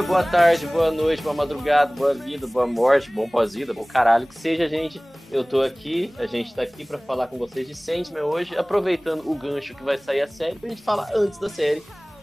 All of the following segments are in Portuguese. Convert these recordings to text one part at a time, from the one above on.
Dia, boa tarde, boa noite, boa madrugada, boa vida, boa morte, bom pós-vida, bom caralho que seja, gente. Eu tô aqui, a gente tá aqui para falar com vocês de Sandman hoje, aproveitando o gancho que vai sair a série pra gente falar antes da série,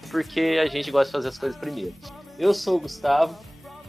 porque a gente gosta de fazer as coisas primeiro. Eu sou o Gustavo,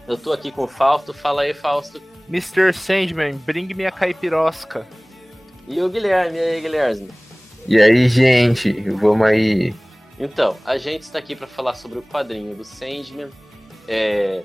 eu tô aqui com o Fausto, fala aí, Fausto. Mr. Sandman, bring me a caipirosca. E o Guilherme, e aí, Guilherme? E aí, gente, vamos aí. Então, a gente está aqui para falar sobre o quadrinho do Sandman, é,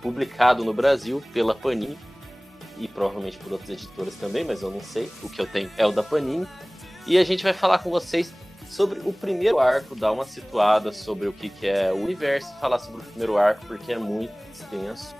publicado no Brasil pela Panini e provavelmente por outras editoras também, mas eu não sei. O que eu tenho é o da Panini. E a gente vai falar com vocês sobre o primeiro arco, dar uma situada sobre o que, que é o universo, falar sobre o primeiro arco, porque é muito extenso.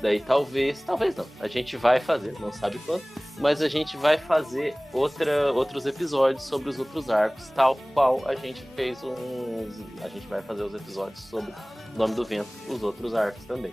Daí talvez, talvez não, a gente vai fazer, não sabe quando, mas a gente vai fazer outra, outros episódios sobre os outros arcos, tal qual a gente fez uns. A gente vai fazer os episódios sobre o nome do vento, os outros arcos também.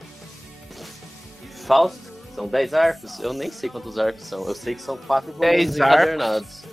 Fausto, são 10 arcos? Eu nem sei quantos arcos são, eu sei que são 4 volumes 10 arcos. encadernados.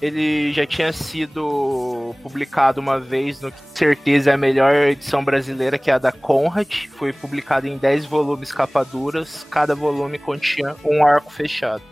Ele já tinha sido publicado uma vez no que com certeza é a melhor edição brasileira, que é a da Conrad. Foi publicado em 10 volumes capa duras, cada volume continha um arco fechado.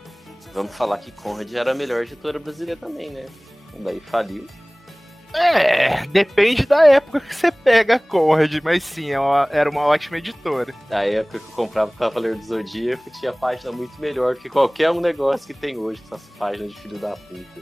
Vamos falar que Conrad era a melhor editora brasileira também, né? Daí faliu. É, depende da época que você pega a Conrad, mas sim, é uma- era uma ótima editora. Na época que eu comprava o Cavaleiro do Zodíaco, tinha página muito melhor que qualquer um negócio que tem hoje, essas páginas de filho da puta.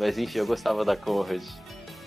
Mas enfim, eu gostava da Conrad.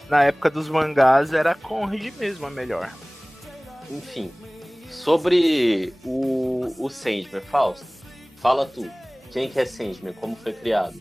Na época dos mangás era a Conrad mesmo a melhor. Enfim, sobre o, o Sandman, Fausto, fala tu. Quem que é Sandman? Como foi criado?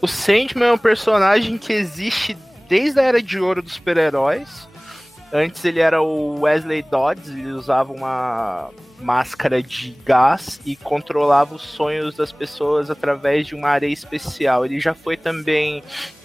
O Sandman é um personagem que existe desde a era de ouro dos super-heróis. Antes ele era o Wesley Dodds, ele usava uma máscara de gás e controlava os sonhos das pessoas através de uma areia especial. Ele já foi também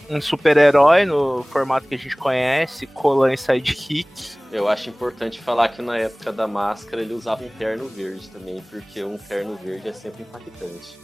um super-herói no formato que a gente conhece, Colan e Sidekick. Eu acho importante falar que na época da máscara ele usava um terno verde também, porque um terno verde é sempre impactante.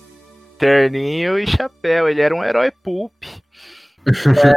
terninho e chapéu. Ele era um herói pulp.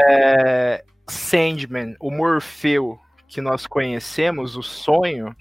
É, Sandman, o Morfeu que nós conhecemos, o sonho,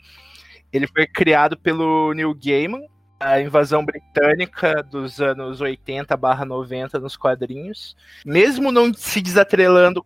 ele foi criado pelo Neil Gaiman, a invasão britânica dos anos 80/90 nos quadrinhos. Mesmo não se desatrelando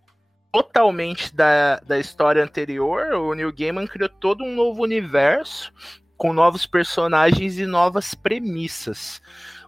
totalmente da, da história anterior, o Neil Gaiman criou todo um novo universo com novos personagens e novas premissas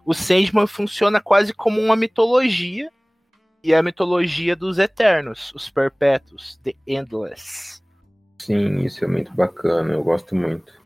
o Sandman funciona quase como uma mitologia. E é a mitologia dos Eternos, os Perpétuos, The Endless. Sim, isso é muito bacana, eu gosto muito.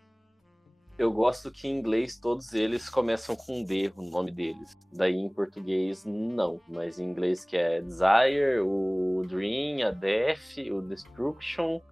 Eu gosto que em inglês todos eles começam com D, o nome deles. Daí em português não, mas em inglês que é Desire, o Dream, a Death, o Destruction,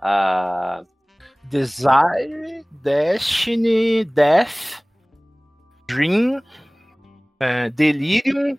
a Desire, Destiny, Death, Dream, é, Delirium.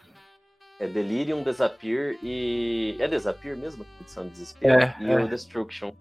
é Delirium, Disappear e. É Disappear mesmo? Edição de desespero? É, e é. o Destruction.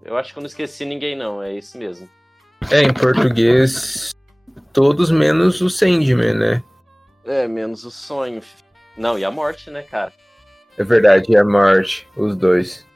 Eu acho que eu não esqueci ninguém, não, é isso mesmo. É, em português, todos menos o Sandman, né? É, menos o sonho. Não, e a morte, né, cara? É verdade, e a morte, os dois.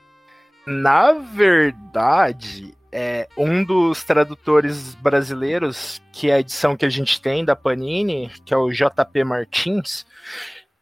Na verdade, é um dos tradutores brasileiros, que é a edição que a gente tem da Panini, que é o JP Martins.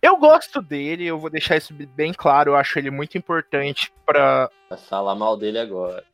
Eu gosto dele, eu vou deixar isso bem claro, eu acho ele muito importante para Vai falar mal dele agora.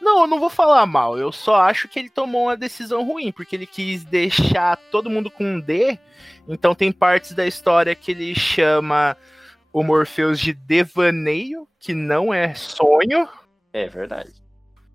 Não, eu não vou falar mal. Eu só acho que ele tomou uma decisão ruim, porque ele quis deixar todo mundo com um D. Então tem partes da história que ele chama o Morpheus de devaneio, que não é sonho. É verdade.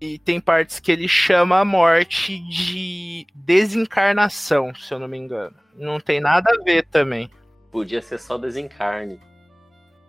E tem partes que ele chama a morte de desencarnação, se eu não me engano. Não tem nada a ver também. Podia ser só desencarne.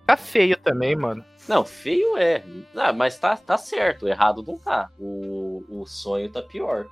Tá feio também, mano. Não, feio é. Ah, mas tá, tá certo, errado não tá. O, o sonho tá pior.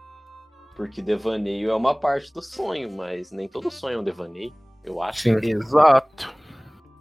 Porque devaneio é uma parte do sonho, mas nem todo sonho é um devaneio, eu acho. Sim. Exato.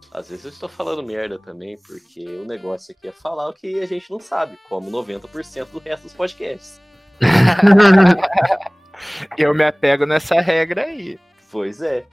Às vezes eu estou falando merda também, porque o negócio aqui é falar o que a gente não sabe, como 90% do resto dos podcasts. Eu me apego nessa regra aí. Pois é.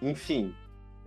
Enfim,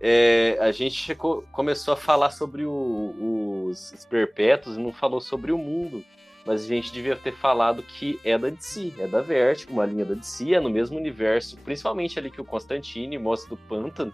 é, a gente começou a falar sobre o- os perpétuos e não falou sobre o mundo. Mas a gente devia ter falado que é da DC, é da Vertigo, uma linha da DC, é no mesmo universo, principalmente ali que o Constantine mostra do Pântano.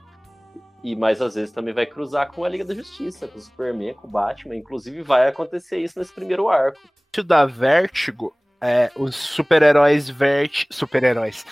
E mais às vezes também vai cruzar com a Liga da Justiça, com o Superman, com o Batman. Inclusive vai acontecer isso nesse primeiro arco. Da Vertigo, é, os super-heróis Vert... Super-heróis.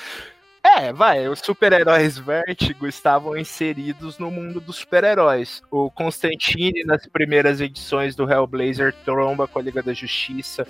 É, vai, os super-heróis Vertigo estavam inseridos no mundo dos super-heróis. O Constantine, nas primeiras edições do Hellblazer, tromba com a Liga da Justiça.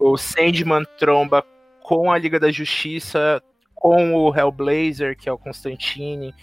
O Sandman tromba com a Liga da Justiça, com o Hellblazer, que é o Constantine.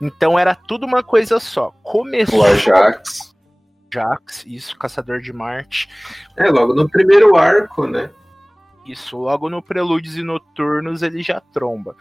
Então era tudo uma coisa só. Começou O Ajax. Jax, isso, Caçador de Marte. É, logo no primeiro arco, né? Isso, logo no Prelúdios e Noturnos ele já tromba.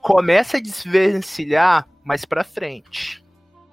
Começa a desvencilhar mais pra frente.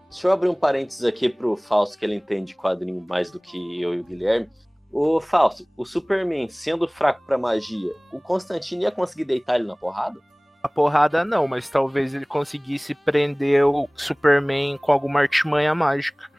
Deixa eu abrir um parênteses aqui pro Fausto, que ele entende quadrinho mais do que eu e o Guilherme. Ô, Fausto, o Superman sendo fraco pra magia, o Constantine ia conseguir deitar ele na porrada? A porrada não, mas talvez ele conseguisse prender o Superman com alguma artimanha mágica.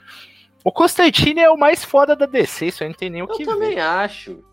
O Constantine é o mais foda da DC, isso aí não tem nem o Eu que também ver. acho.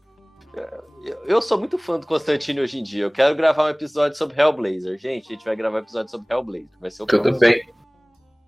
Eu- sou muito fã do Constantine hoje em dia. Eu quero gravar um episódio sobre Hellblazer. Gente, a gente vai gravar um episódio sobre Hellblazer. Vai ser o Tudo próximo. bem.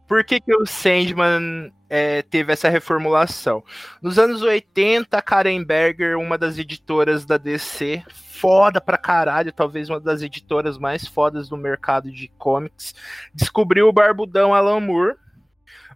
Por que, que o Sandman é, teve essa reformulação? Nos anos 80, a Karen Berger, uma das editoras da DC, foda pra caralho, talvez uma das editoras mais fodas do mercado de comics, descobriu o Barbudão Alan Moore.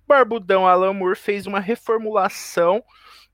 Barbudão Alan Moore fez uma reformulação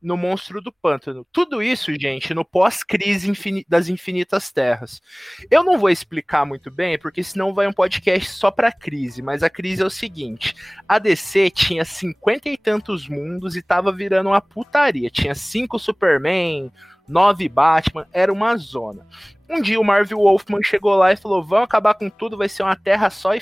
no Monstro do Pântano. Tudo isso, gente, no pós-crise das Infinitas Terras. Eu não vou explicar muito bem, porque senão vai um podcast só pra crise, mas a crise é o seguinte: a DC tinha cinquenta e tantos mundos e tava virando uma putaria. Tinha cinco Superman, nove Batman, era uma zona. Um dia o Marvel Wolfman chegou lá e falou: vamos acabar com tudo, vai ser uma terra só e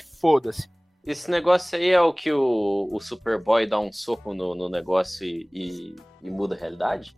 foda-se. Esse negócio aí é o que o, o Superboy dá um soco no, no negócio e, e- e muda a realidade?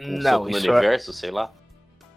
Um Não, soco no é- universo, sei lá.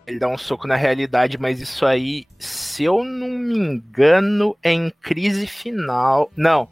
ele dá um soco na realidade, mas isso aí, se eu não me engano, é em crise final. Não,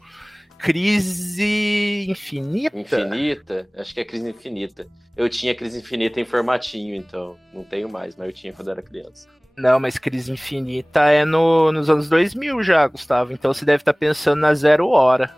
crise infinita. Infinita? Acho que é crise infinita. Eu tinha crise infinita em formatinho, então. Não tenho mais, mas eu tinha quando era criança. Não, mas crise infinita é no, nos anos 2000 já, Gustavo. Então você deve estar pensando na zero hora.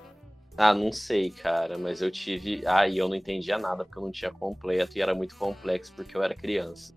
Ah, não sei, cara, mas eu tive. Ah, e eu não entendia nada porque eu não tinha completo e era muito complexo porque eu era criança.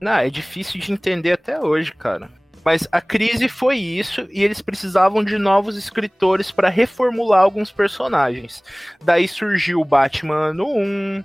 Não, é difícil de entender até hoje, cara. Mas a crise foi isso e eles precisavam de novos escritores para reformular alguns personagens. Daí surgiu o Batman no 1,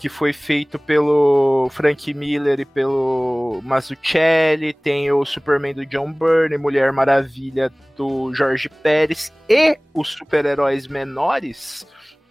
que foi feito pelo Frank Miller e pelo Mazzucchelli, tem o Superman do John Byrne, Mulher Maravilha do Jorge Pérez e os super-heróis menores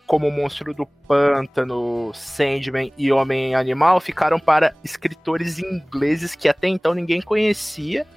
como o Monstro do Pântano, Sandman e Homem Animal ficaram para escritores ingleses que até então ninguém conhecia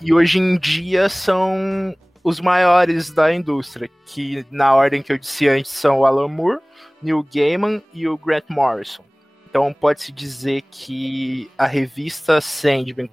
e hoje em dia são os maiores da indústria, que na ordem que eu disse antes são o Alan Moore, Neil Gaiman e o Grant Morrison. Então pode-se dizer que a revista Sandman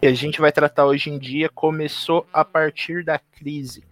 que a gente vai tratar hoje em dia começou a partir da crise.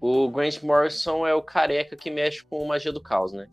O Grant Morrison é o careca que mexe com magia do caos, né?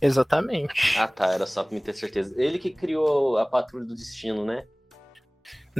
Exatamente. Ah tá, era só pra me ter certeza. Ele que criou a Patrulha do Destino, né?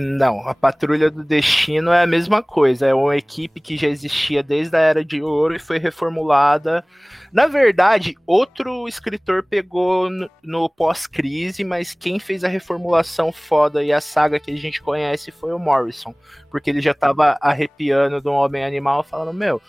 Não, a Patrulha do Destino é a mesma coisa. É uma equipe que já existia desde a Era de Ouro e foi reformulada. Na verdade, outro escritor pegou no, no pós-crise, mas quem fez a reformulação foda e a saga que a gente conhece foi o Morrison. Porque ele já tava arrepiando do Homem Animal, falando: Meu,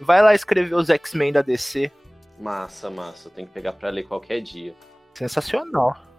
vai lá escrever os X-Men da DC. Massa, massa. Tem que pegar pra ler qualquer dia. Sensacional.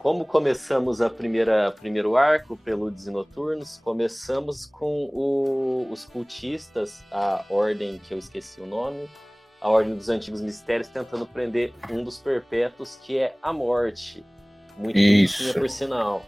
Como começamos a primeira primeiro arco, Preludes e Noturnos, começamos com o, os cultistas, a ordem que eu esqueci o nome, a ordem dos antigos mistérios, tentando prender um dos perpétuos, que é a morte. Muito Isso. por sinal.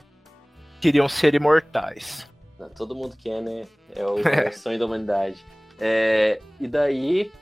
Queriam ser imortais. Todo mundo quer, né? É o, é o sonho da humanidade. É, e daí,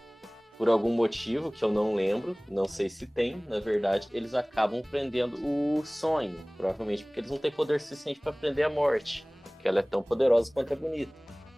por algum motivo que eu não lembro, não sei se tem, na verdade, eles acabam prendendo o sonho. Provavelmente porque eles não têm poder suficiente para prender a morte. Porque ela é tão poderosa quanto é bonita.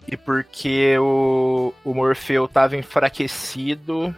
E porque o, o Morfeu tava enfraquecido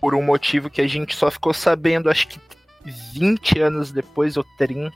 por um motivo que a gente só ficou sabendo, acho que 20 anos depois, ou 30,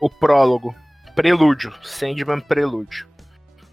o prólogo. Prelúdio, Sandman Prelúdio.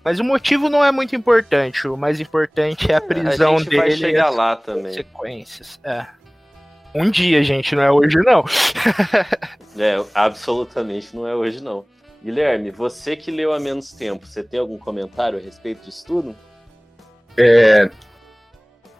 Mas o motivo não é muito importante. O mais importante é a prisão a gente dele vai e chegar as lá também. consequências. É. Um dia, gente, não é hoje, não. É, absolutamente não é hoje, não. Guilherme, você que leu há menos tempo, você tem algum comentário a respeito disso tudo? É.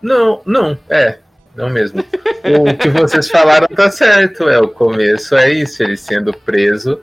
Não, não, é. Não mesmo. O que vocês falaram tá certo. É, o começo é isso, ele sendo preso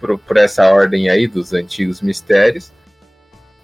por, por essa ordem aí dos antigos mistérios.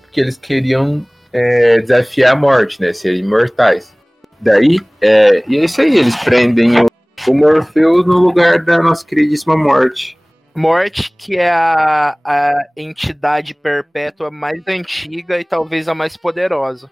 Porque eles queriam é, desafiar a morte, né? Ser imortais. Daí, é, e é isso aí, eles prendem o, o Morpheus no lugar da nossa queridíssima morte. Morte, que é a, a entidade perpétua mais antiga e talvez a mais poderosa.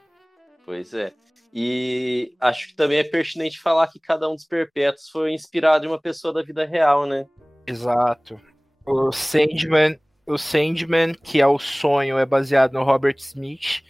Pois é. E acho que também é pertinente falar que cada um dos perpétuos foi inspirado em uma pessoa da vida real, né? Exato. O Sandman, o Sandman, que é o sonho, é baseado no Robert Smith,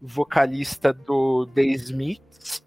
vocalista do The Smiths.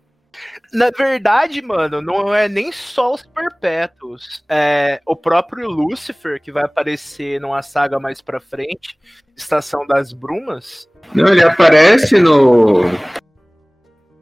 Na verdade, mano, não é nem só os perpétuos. É o próprio Lucifer, que vai aparecer numa saga mais pra frente, Estação das Brumas, Não, ele aparece no.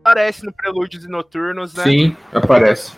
aparece no Prelúdios e Noturnos, né? Sim, aparece.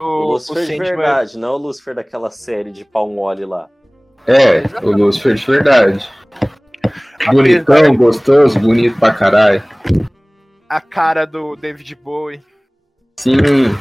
O, O, Lucifer o de Sandman- verdade, não o Lucifer daquela série de pau mole lá. É, o Lucifer de verdade. Bonitão, gostoso, bonito pra caralho. a cara do David Bowie. Sim,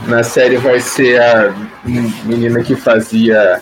na série vai ser a menina que fazia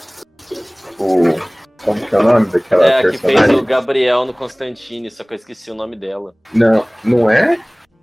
o. Como que é o nome daquela É, a que fez personagem? o Gabriel no Constantine, só que eu esqueci o nome dela. Não, não é?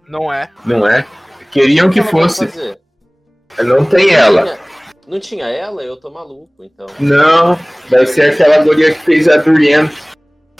Não é? Não é? Queriam que vai fosse. Não tem ela. Não tinha ela? Eu tô maluco, então. Não, deve ser aquela guria que fez a Durian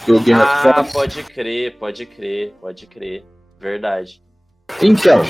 do Game of Ah, Thrones. pode crer, pode crer, pode crer. Verdade. Então,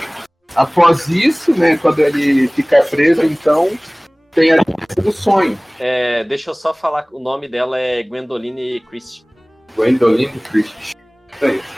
após isso, né, quando ele fica preso, então tem a diferença do sonho. É, deixa eu só falar, o nome dela é Gwendoline Christie, Gwendoline Christie.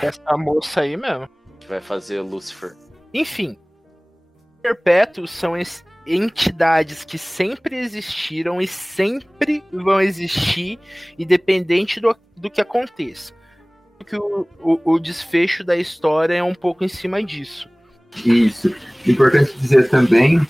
Essa moça aí mesmo. que vai fazer Lucifer. Enfim, perpétuos são es- entidades que sempre existiram e sempre vão existir, independente do, do que aconteça. Que o, o, o desfecho da história é um pouco em cima disso. Isso. Importante dizer também,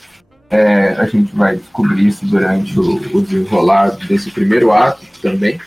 é, a gente vai descobrir isso durante o, o desenrolar desse primeiro ato também.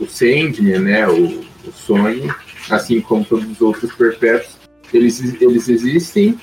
O Sandman, né, o, o sonho, assim como todos os outros perpétuos, eles, eles existem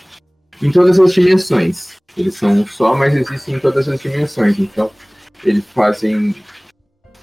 em todas as dimensões. Eles são um só, mas existem em todas as dimensões. Então, eles fazem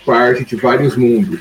parte de vários mundos.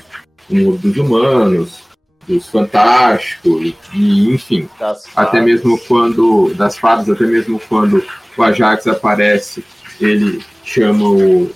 O mundo dos humanos, dos fantásticos, e enfim até mesmo quando das fadas, até mesmo quando o Ajax aparece, ele chama o,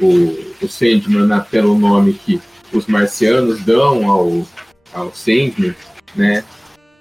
o, o Sandman né, pelo nome que os marcianos dão ao, ao Sandman, né?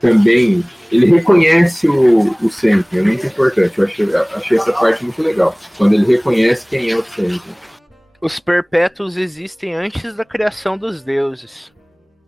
Também ele reconhece o, o é muito importante. Eu achei, achei essa parte muito legal. Quando ele reconhece quem é o Sandman. Os perpétuos existem antes da criação dos deuses.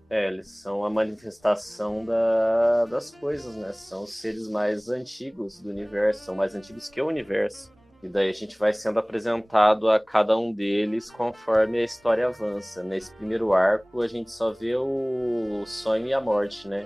É, eles são a manifestação da- das coisas, né? São os seres mais antigos do universo, são mais antigos que o universo. E daí a gente vai sendo apresentado a cada um deles conforme a história avança. Nesse primeiro arco, a gente só vê o sonho e a morte, né?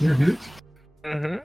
Uhum. Uhum.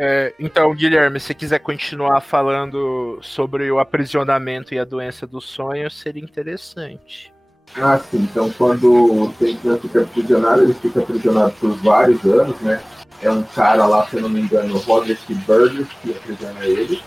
É, então, Guilherme, se quiser continuar falando sobre o aprisionamento e a doença do sonho, seria interessante. Ah, sim. Então, quando o Sandman fica aprisionado, ele fica aprisionado por vários anos, né? É um cara lá, se eu não me engano, Robert Burgess, que aprisiona ele.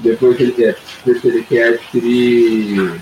Depois ele quer, depois ele quer adquirir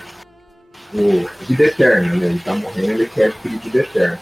o vida eterna, né? Ele tá morrendo, ele quer adquirir vida eterna.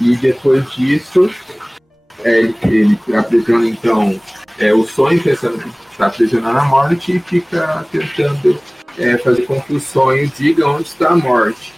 E depois disso, é, ele, ele aprisiona então é, o sonho, pensando que está aprisionando a morte, e fica tentando é, fazer com que o sonho diga onde está a morte.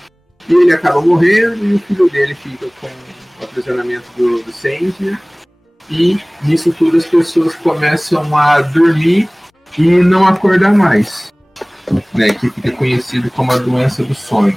E ele acaba morrendo, e o filho dele fica com o aprisionamento do, do Sandman. E nisso tudo as pessoas começam a dormir e não acordar mais. Né, que fica conhecido como a doença do sonho.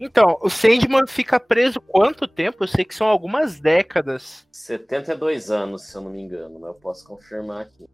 Então, o Sandman fica preso quanto tempo? Eu sei que são algumas décadas. 72 anos, se eu não me engano, mas eu posso confirmar aqui.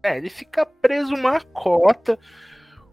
É, ele fica preso uma cota.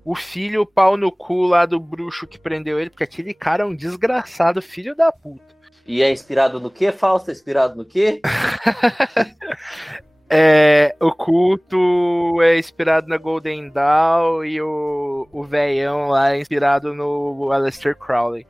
O filho, o pau no cu lá do bruxo que prendeu ele, porque aquele cara é um desgraçado filho da puta. E é inspirado no quê, Fausto? É inspirado no quê? É, o culto é inspirado na Golden Dawn e o, o veião lá é inspirado no Aleister Crowley.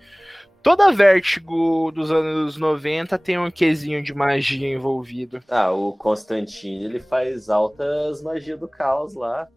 Toda Vértigo dos anos 90 tem um quesinho de magia envolvido. Ah, o Constantine, ele faz altas magias do caos lá.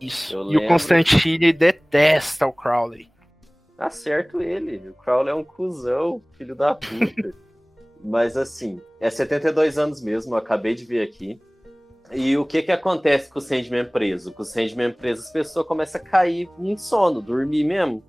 Isso. Eu E o lembro. Constantine detesta o Crowley. Acerto ele. O Crowley é um cuzão, filho da puta. Mas assim, é 72 anos mesmo, eu acabei de ver aqui. E o que que acontece com o Sandman preso? Com o Sandman preso, as pessoas começam a cair em sono, dormir mesmo.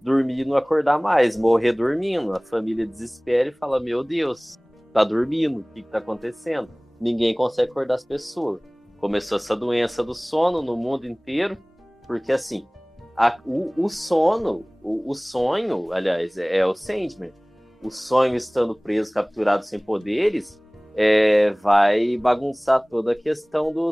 Dormir e não acordar mais, morrer dormindo. A família desespera e fala: Meu Deus, tá dormindo, o que, que tá acontecendo? Ninguém consegue acordar as pessoas. Começou essa doença do sono no mundo inteiro, porque assim, a- o, o sono, o, o sonho, aliás, é, é o Sandman. O sonho estando preso, capturado sem poderes, é, vai bagunçar toda a questão do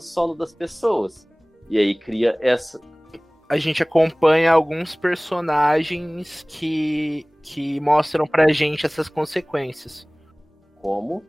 sono das pessoas. E aí cria essa. A gente acompanha alguns personagens que, que mostram pra gente essas consequências. Como?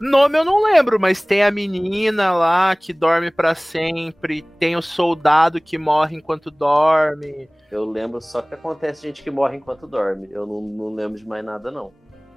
Nome eu não lembro, mas tem a menina lá que dorme pra sempre, tem o soldado que morre enquanto dorme. Eu lembro só que acontece gente que morre enquanto dorme. Eu não, não lembro de mais nada, não.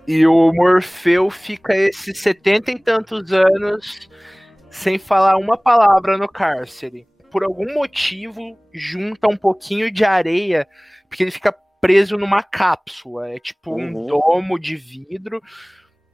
E o Morfeu fica esses setenta e tantos anos sem falar uma palavra no cárcere. Por algum motivo, junta um pouquinho de areia, porque ele fica preso numa cápsula. É tipo um Uhum. domo de vidro,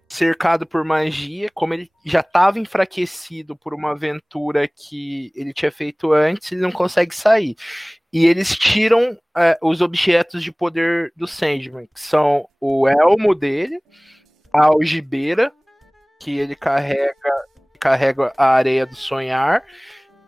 cercado por magia. Como ele já estava enfraquecido por uma aventura que ele tinha feito antes, ele não consegue sair. E eles tiram é, os objetos de poder do Sandman, que são o elmo dele, a algibeira, que ele carrega, carrega a areia do sonhar,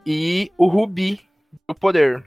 e o rubi do poder.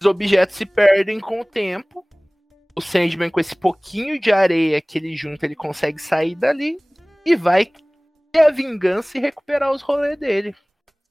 Os objetos se perdem com o tempo. O Sandman, com esse pouquinho de areia que ele junta, ele consegue sair dali e vai ter a vingança e recuperar os rolês dele.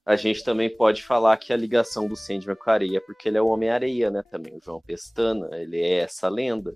A gente também pode falar que a ligação do Sandman com a areia, porque ele é o Homem-Areia, né? Também, o João Pestana, ele é essa lenda.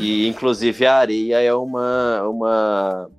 E, inclusive, a areia é uma. uma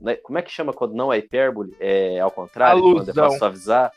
né, como é que chama quando não é hipérbole? É ao contrário, quando é pra Alusão. suavizar.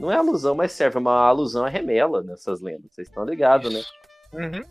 Não é alusão, mas serve uma alusão à remela nessas lendas. Vocês estão ligados, né? Uhum.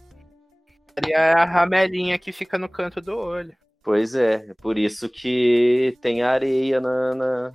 É a ramelinha que fica no canto do olho. Pois é, é por isso que tem areia na, na,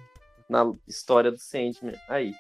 na história do Sandman. Aí.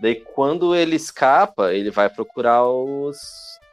Daí, quando ele escapa, ele vai procurar os,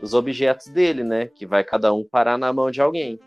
os objetos dele, né? Que vai cada um parar na mão de alguém.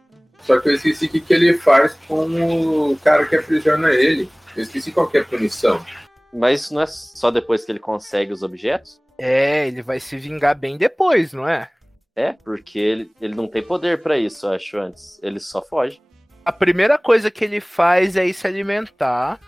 Só que eu esqueci o que, que ele faz com o cara que aprisiona ele. Eu esqueci qual que é a punição. Mas isso não é só depois que ele consegue os objetos? É, ele vai se vingar bem depois, não é? É, porque ele, ele não tem poder pra isso, eu acho, antes. Ele só foge. A primeira coisa que ele faz é ir se alimentar.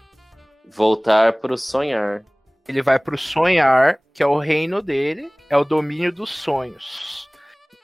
Voltar pro sonhar. Ele vai pro sonhar, que é o reino dele, é o domínio dos sonhos.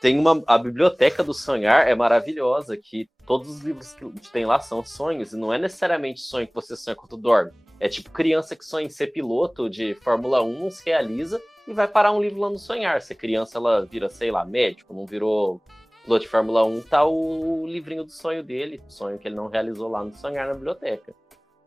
Tem uma. A biblioteca do sonhar é maravilhosa, que todos os livros que tem lá são sonhos, e não é necessariamente sonho que você sonha quando dorme. É tipo criança que sonha em ser piloto de Fórmula 1, se realiza e vai parar um livro lá no sonhar. Se a criança ela vira, sei lá, médico, não virou piloto de Fórmula 1, tá o livrinho do sonho dele, sonho que ele não realizou lá no sonhar na biblioteca.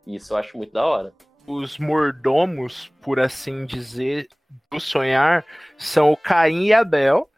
E isso eu acho muito da hora. Os mordomos, por assim dizer, do sonhar são o Caim e Abel.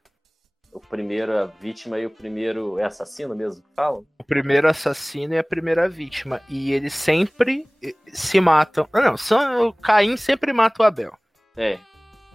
O primeiro a vítima e o primeiro é assassino mesmo que falam? O primeiro assassino e a primeira vítima. E eles sempre eh, se matam. Ah, não, são, o Caim sempre mata o Abel. É,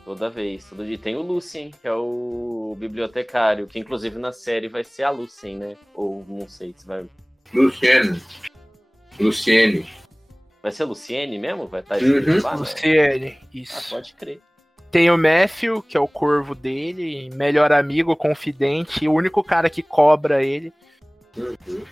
toda vez. Todo dia tem o Lucien, que é o bibliotecário, que inclusive na série vai ser a Lucien, né? Ou não sei se vai. Luciano. Luciene. Vai ser a Luciene mesmo? Vai estar Uhum. escrito lá, né? Luciene, Ah, isso. pode crer. Tem o Matthew, que é o corvo dele, melhor amigo, confidente, o único cara que cobra ele. Uhum.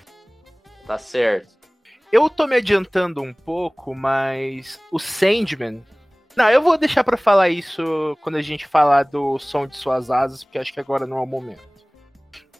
Tá certo. Eu tô me adiantando um pouco, mas o Sandman. Não, eu vou deixar pra falar isso quando a gente falar do som de suas asas, porque acho que agora não é o momento.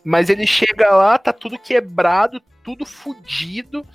Mas ele chega lá, tá tudo quebrado, tudo fudido,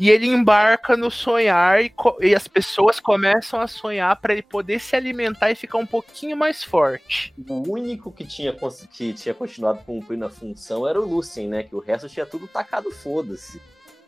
e ele embarca no sonhar e, e as pessoas começam a sonhar pra ele poder se alimentar e ficar um pouquinho mais forte. O único que tinha, que tinha continuado cumprindo a função era o Lucien, né? Que o resto tinha tudo tacado foda-se.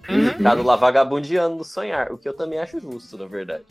Uhum. Ficado lá vagabundeando no sonhar. O que eu também acho justo, na verdade.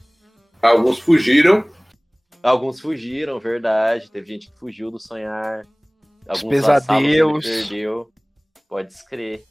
Alguns fugiram. Alguns fugiram, verdade. Teve gente que fugiu do sonhar. Alguns pesadelos. perdeu. Pode escrever.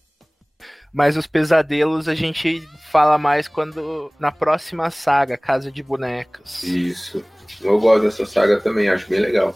Mas os pesadelos a gente fala mais quando na próxima saga, Casa de Bonecas. Isso. Eu gosto dessa saga também, acho bem legal.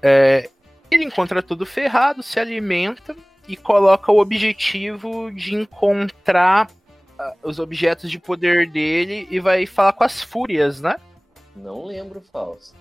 É, ele encontra tudo ferrado, se alimenta e coloca o objetivo de encontrar ah, os objetos de poder dele e vai falar com as fúrias, né? Não lembro, Fausto.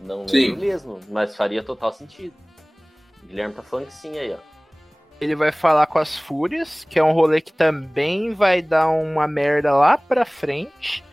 Não Sim. lembro mesmo, mas faria total sentido. O Guilherme tá falando que sim aí, ó. Ele vai falar com as fúrias, que é um rolê que também vai dar uma merda lá pra frente.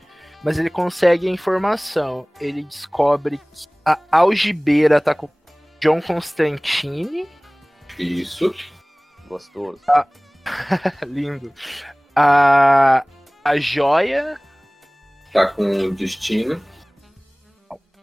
Mas ele consegue a informação. Ele descobre que a algibeira tá com John Constantine. Isso. Gostoso. Lindo. A, a joia. Tá com destino.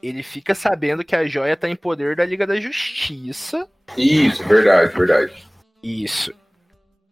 Ele fica sabendo que a joia tá em poder da Liga da Justiça. Isso, verdade, verdade. Isso.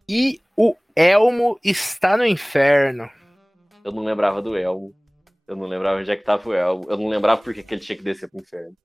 E o Elmo está no inferno. Eu não lembrava do Elmo. Eu não lembrava onde é que tava o Elmo. Eu não lembrava por que, ele tinha que descer pro inferno.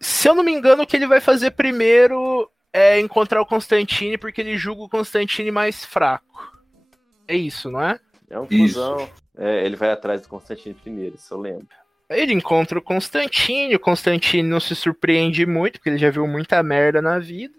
Se eu não me engano, o que ele vai fazer primeiro é encontrar o Constantine, porque ele julga o Constantine mais fraco. É isso, não é? É um Isso. cuzão. É, ele vai atrás do Constantino primeiro, isso eu lembro. Ele encontra o Constantine, o Constantine não se surpreende muito, porque ele já viu muita merda na vida.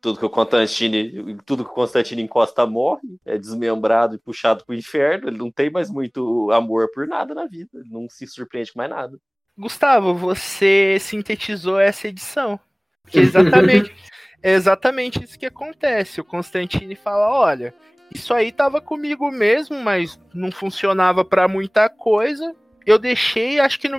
Tudo que o Constantine, tudo que o Constantino encosta morre, é desmembrado e puxado pro inferno. Ele não tem mais muito amor por nada na vida. Ele não se surpreende com mais nada. Gustavo, você sintetizou essa edição. Que é exatamente, é exatamente isso que acontece. O Constantine fala: olha, isso aí tava comigo mesmo, mas não funcionava pra muita coisa. Eu deixei, acho que no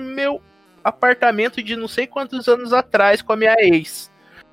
meu apartamento de não sei quantos anos atrás com a minha ex.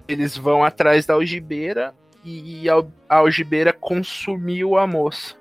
Eles vão atrás da algibeira e a a algibeira consumiu a moça.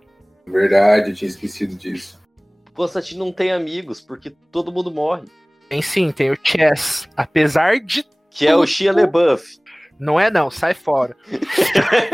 Verdade, eu tinha esquecido disso. O Constantino não tem amigos, porque todo mundo morre. Tem sim, tem o Chess. Apesar de. Que é o Shia LaBeouf. Não é não, sai fora.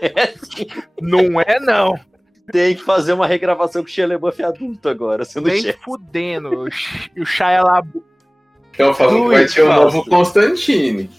É assim. Não é não. Tem que fazer uma regravação com o Shia LaBeouf adulto agora, sendo Nem chefe. fudendo. O Sh- O Shia, Labu... Então falando que vai ter o novo Constantine.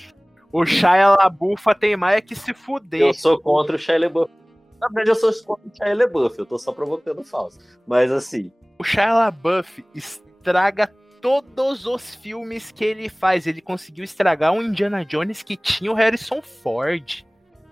O Shia Labufa tem mais é que se fuder. Eu sou contra o Shia LaBeouf. Na verdade, eu sou contra o Shia LaBeouf. Eu tô só provocando o falso. Mas assim, O Shia LaBeouf estraga todos os filmes que ele faz. Ele conseguiu estragar um Indiana Jones que tinha o Harrison Ford.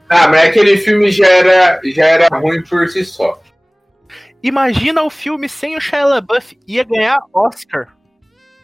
Ah, mas aquele filme já era, já era ruim por si só. Imagina o filme sem o Shia LaBeouf. Ia ganhar Oscar.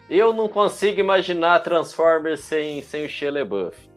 eu não consigo imaginar Transformers sem, sem o Shia LaBeouf.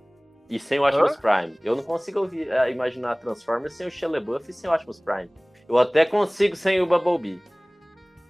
E sem o Optimus Prime. Eu não consigo ouvir, eh, imaginar Transformers sem o LaBeouf e sem o Optimus Prime. Eu até consigo sem o Bumblebee.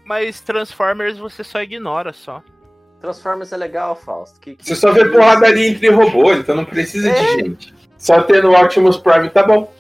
Mas Transformers você só ignora só. Transformers é legal, Fausto. Que, que- Você só vê porradaria entre robôs, então não precisa É. de gente. Só tendo o Optimus Prime tá bom.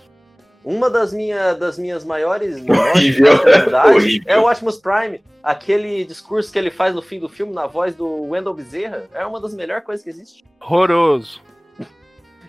Uma das, minha, das minhas maiores Horrível. Horrível. é o Optimus Prime. Aquele discurso que ele faz no fim do filme, na voz do Wendell Bezerra, é uma das melhores coisas que existe. Horroroso.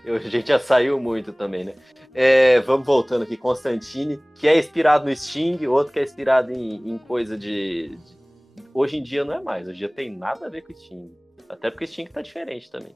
Eu- a gente já saiu muito também, né? É, vamos voltando aqui, Constantine, que é inspirado no Sting, outro que é inspirado em, em coisa de, de- Hoje em dia não é mais, hoje em dia tem nada a ver com o Sting. Até porque o Sting tá diferente também.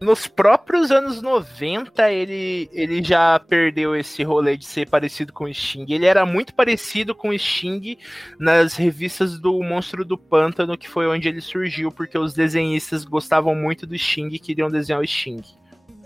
Nos próprios anos 90, ele, ele já perdeu esse rolê de ser parecido com o Sting. Ele era muito parecido com o Sting nas revistas do Monstro do Pântano, que foi onde ele surgiu, porque os desenhistas gostavam muito do Sting e queriam desenhar o Sting.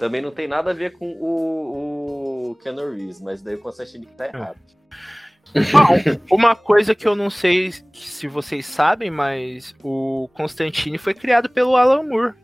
Também não tem nada a ver com o, o Keanu Reeves, mas daí o Constantine que tá errado. Bom, uma coisa que eu não sei se vocês sabem, mas o Constantine foi criado pelo Alan Moore.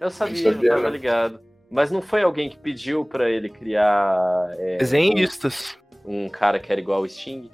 Eu sabia, eu sabia, tava não. ligado. Mas não foi alguém que pediu pra ele criar é, Desenhistas. um cara que era igual ao Sting?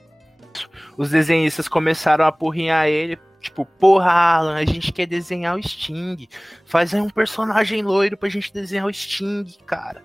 Os desenhistas começaram a apurrinhar ele. Tipo, porra, Alan, a gente quer desenhar o Sting. Faz aí um personagem loiro pra gente desenhar o Sting, cara.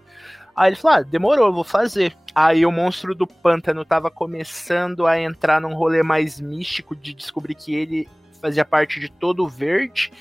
Aí ele falou: ah, demorou, vou fazer. Aí o monstro do pântano tava começando a entrar num rolê mais místico de descobrir que ele fazia parte de todo o verde.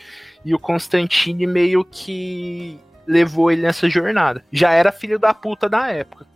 E o Constantine meio que levou ele nessa jornada. Já era filho da puta na época.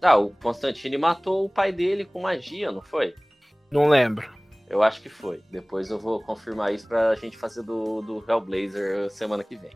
Ah, o Constantine matou o pai dele com magia, não foi? Não lembro. Eu acho que foi. Depois eu vou confirmar isso pra gente fazer do, do Hellblazer semana que vem.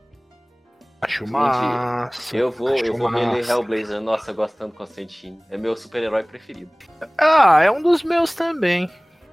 Acho massa. Eu vou, acho eu vou reler. Hellblazer. Nossa, eu gosto tanto do Constantine. É meu super-herói preferido. Ah, é um dos meus também.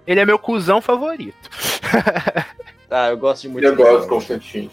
Ele é meu cuzão favorito. Ah, eu gosto de muito Eu gosto do Constantino.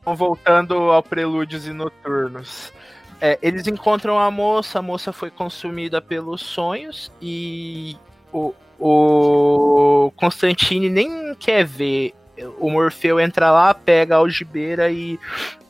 Então, Voltando ao Prelúdios e Noturnos. É, eles encontram a moça, a moça foi consumida pelos sonhos e o, o Constantine nem quer ver. O Morfeu entra lá, pega a algibeira e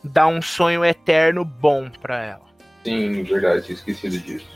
dá um sonho eterno bom pra ela. Sim, verdade, tinha esquecido disso.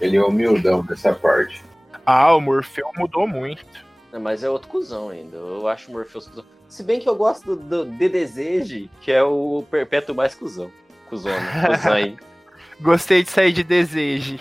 Ele é humildão nessa parte. Ah, o Morfeu mudou muito. É, Mas é outro cuzão ainda. Eu acho o cuzão. Se bem que eu gosto do, do The Deseje, que é o perpétuo mais cuzão. Cuzona. Cuzão. Gostei de sair de desejo.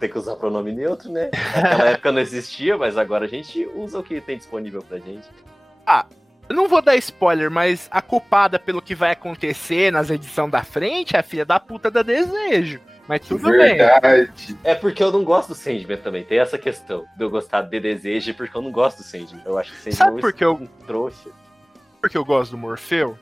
Tem que usar pronome neutro, né? Naquela época não existia, mas agora a gente usa o que tem disponível pra gente. Eu não vou dar spoiler, mas a culpada pelo que vai acontecer nas edições da frente é a filha da puta da Desejo. Mas tudo bem. verdade. É porque eu não gosto do Sandman também. Tem essa questão de eu gostar de Desejo porque eu não gosto do Sandman. Eu acho que o Sandman Sabe é por que eu- um trouxa. Porque eu gosto do Morfeu.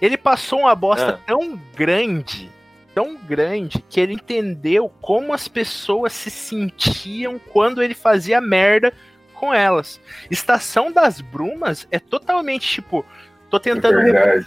Ele passou uma bosta Ah. tão grande, tão grande, que ele entendeu como as pessoas se sentiam quando ele fazia merda com elas. Estação das Brumas é totalmente tipo, tô É tentando, verdade.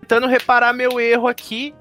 tentando reparar meu erro aqui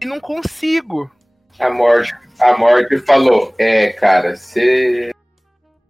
e não consigo. A morte, a morte falou: É, cara, você.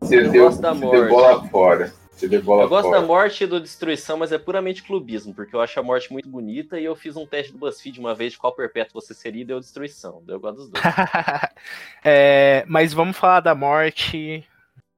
Você Eu deu, deu bola fora. Eu gosto fora. da morte e do destruição, mas é puramente clubismo, porque eu acho a morte muito bonita e eu fiz um teste do BuzzFeed uma vez de qual perpétuo você seria e deu destruição. Eu gosto dos dois. É, mas vamos falar da morte.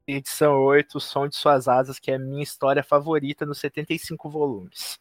Edição 8, o som de suas asas, que é a minha história favorita nos 75 volumes.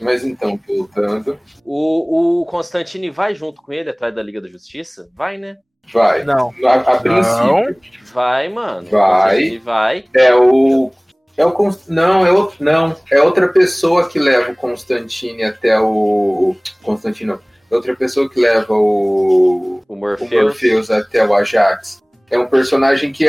Mas então, voltando, O, o Constantine vai junto com ele atrás da Liga da Justiça? Vai, né? Vai. Não. A, a princípio, Vai, mano. O Vai. Vai. é o. É o Const... Não, é outro. Não, é outra pessoa que leva o Constantine até o. Constantino. não. É outra pessoa que leva o. O o Morpheus. Morpheus até o Ajax. É um personagem que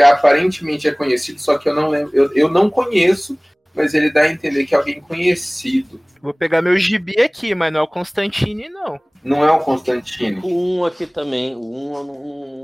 aparentemente é conhecido, só que eu não lembro. Eu, eu não conheço, mas ele dá a entender que é alguém conhecido. Vou pegar meu gibi aqui, mas não é o Constantine, não. Não é o Constantino. O 1 aqui também. O 1 não,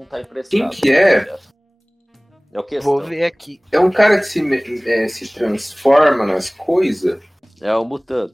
não tá emprestado. Quem que é? É o questão. Vou ver aqui. É um cara que se, é, se transforma nas coisas? É o Mutano.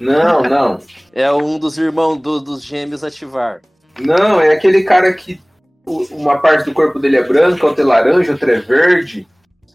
Não, não. É um dos irmãos do- dos gêmeos ativar. Não, é aquele cara que o- uma parte do corpo dele é branca, outra é laranja, outra é verde.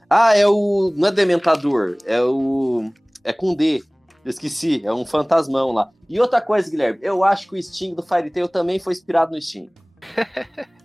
Ah, é o. Não é Dementador, é o. É com D. Esqueci, é um fantasmão lá. E outra coisa, Guilherme, eu acho que o Sting do Fairy Tail também foi inspirado no Sting.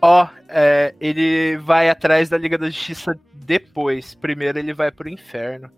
Ó, é, ele vai atrás da Liga da Justiça depois. Primeiro ele vai pro inferno.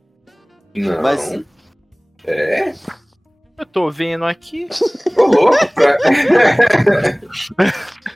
Não. Mas É? Eu tô vendo aqui. Ô, louco,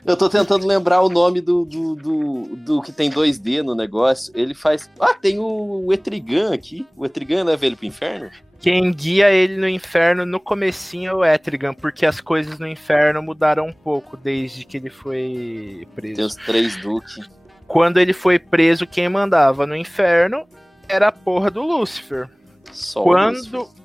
Eu tô tentando lembrar o nome do, do, do, do que tem 2D no negócio. Ele faz. Ah, tem o, o Etrigan aqui. O Etrigan leva ele pro inferno? Quem guia ele no inferno no comecinho é o Etrigan, porque as coisas no inferno mudaram um pouco desde que ele foi preso. Tem os três duques. Quando ele foi preso, quem mandava no inferno era a porra do Lúcifer. Só Quando, Lúcifer.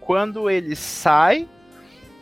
quando ele sai,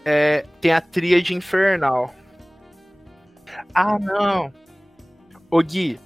é, tem a tríade infernal. Ah, não. O Gui,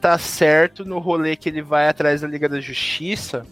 tá certo no rolê que ele vai atrás da Liga da Justiça,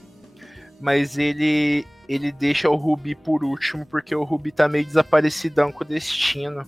mas ele ele deixa o Rubi por último, porque o Rubi tá meio desaparecidão com o destino.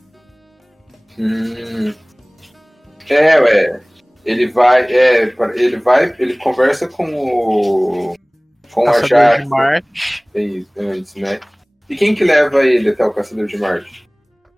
Hum. É, ué. Ele vai, é, ele vai, ele conversa com o com a Caçador Jaque de Marte. antes, né? E quem que leva ele até o Caçador de Marte?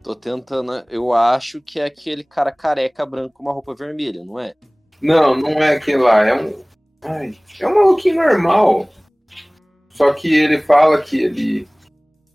Tô tentando. Eu acho que é aquele cara careca branco com uma roupa vermelha, não é? Não, não é aquele lá, é um Ai, é um maluquinho normal. Só que ele fala que ele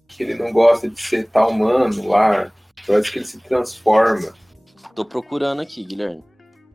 que ele não gosta de ser tal humano lá. Parece que ele se transforma. Tô procurando aqui, Guilherme.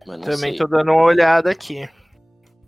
Mas não Também sei. tô dando uma olhada aqui.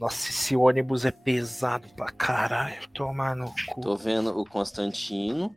Nossa, esse ônibus é pesado pra caralho. Tomar no cu. Tô vendo o Constantino.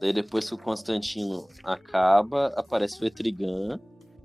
Daí depois que o Constantino acaba, aparece o Etrigan.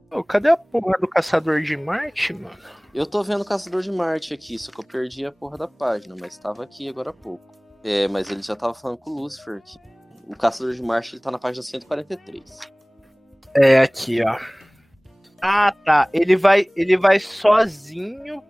Ô, cadê a porra do Caçador de Marte, mano? Eu tô vendo o Caçador de Marte aqui, só que eu perdi a porra da página, mas tava aqui agora há pouco. É, mas ele já tava falando com o Lucifer aqui. O Caçador de Marte ele tá na página 143. É aqui, ó. Ah, tá. Ele vai, ele vai sozinho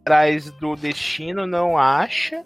atrás do destino, não acha.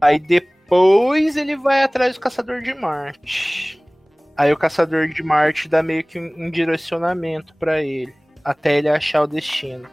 Aí depois ele vai atrás do Caçador de Marte. Aí o Caçador de Marte dá meio que um, um direcionamento pra ele, até ele achar o destino.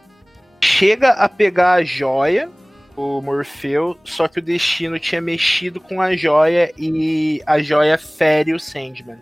Chega a pegar a joia, o Morfeu, só que o destino tinha mexido com a joia e a joia fere o Sandman.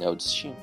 É o destino.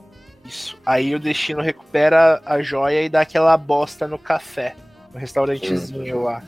Isso. Aí o destino recupera a joia e dá aquela bosta no café. No restaurantezinho lá.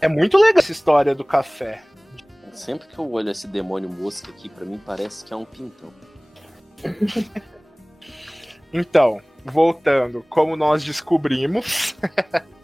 É muito legal essa história do café. Sempre que eu olho esse demônio mosca aqui, pra mim parece que é um pintão. Então, voltando, como nós descobrimos,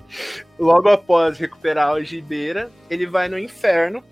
logo após recuperar a algibeira, ele vai no inferno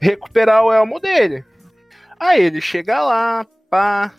recuperar o elmo dele. Aí ele chega lá, pá,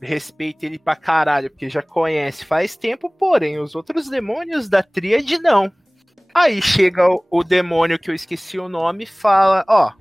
respeita ele pra caralho, porque já conhece faz tempo, porém os outros demônios da tríade não. Aí chega o, o demônio que eu esqueci o nome e fala: Ó,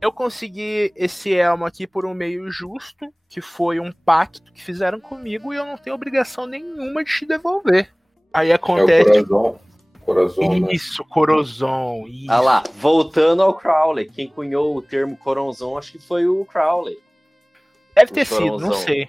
eu consegui esse elmo aqui por um meio justo, que foi um pacto que fizeram comigo e eu não tenho obrigação nenhuma de te devolver. Aí É o acontece. Corazon. Né? isso, Corozon. Isso. Ah lá, voltando ao Crowley. Quem cunhou o termo Coronzon, acho que foi o Crowley. Deve ter o sido, não Corozon. sei.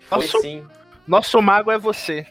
Foi Nossa, sim. Nosso mago é você.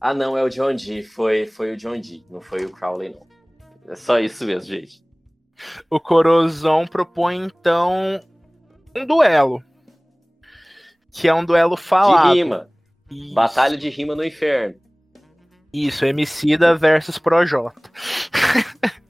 Ah, não, é o John Dee. Foi, foi o John Dee, não foi o Crowley, não. É só isso mesmo, gente. O Corozon propõe então um duelo. Que é um duelo falado. De rima. Isso. Batalha de rima no inferno. Isso, Emicida versus Projota.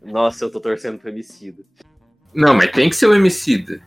Nossa, eu tô torcendo pro Emicida. Não, mas tem que ser o Emicida.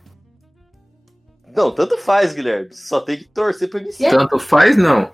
Não, tanto faz, Guilherme. Só tem que torcer pro Emicida. Tanto faz, não.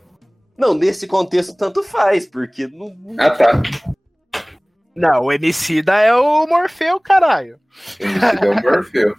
Não, nesse contexto, tanto faz, porque não. Ah, tá. Não, o Emicida é o Morfeu, caralho. O Emicida é o Morfeu.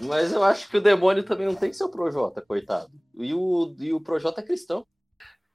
Mas eu acho que o demônio também não tem que ser o Projota, coitado. E o, e o Projota é cristão.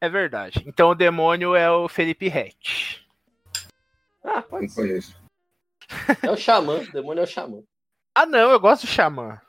É verdade. Então o demônio é o Felipe Rett. Ah, pode Não ser. conheço. É o Xamã. O demônio é o Xamã. Ah, não, eu gosto do Xamã.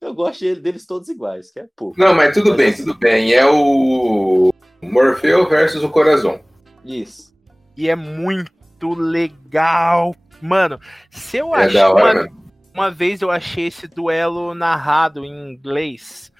Eu gosto dele- deles todos iguais, que é pouco. Não, mas tudo Mas bem, assim- tudo bem. É o Morfeu versus o Corazon. Isso. E é muito legal. Mano, se eu É achar. da hora, uma, uma vez eu achei esse duelo narrado em inglês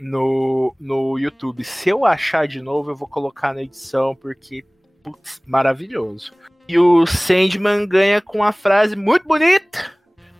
no, no YouTube. Se eu achar de novo, eu vou colocar na edição, porque, putz, maravilhoso. E o Sandman ganha com uma frase muito bonita.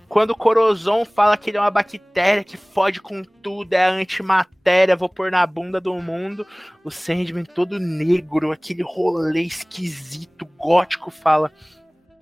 Quando o Corozon fala que ele é uma bactéria que fode com tudo, é a antimatéria, vou pôr na bunda do mundo. O Sandman todo negro, aquele rolê esquisito, gótico, fala: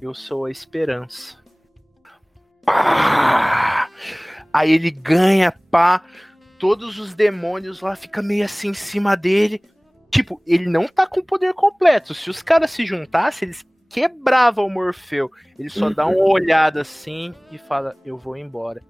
Eu sou a esperança. Pá! Aí ele ganha, pá. Todos os demônios lá ficam meio assim em cima dele. Tipo, ele não tá com o poder completo. Se os caras se juntassem, eles quebravam o Morfeu. Ele só dá uma olhada assim e fala: Eu vou embora.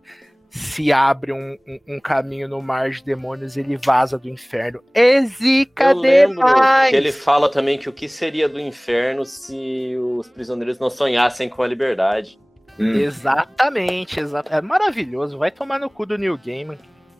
Se abre um, um, um caminho no mar de demônios, ele vaza do inferno. É zica Eu demais! que ele fala também que o que seria do inferno se os prisioneiros não sonhassem com a liberdade. Hum. Exatamente, exato. É maravilhoso. Vai tomar no cu do New Game.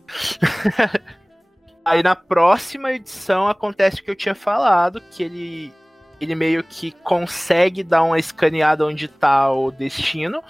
Aí na próxima edição acontece o que eu tinha falado, que ele ele meio que consegue dar uma escaneada onde tá o destino,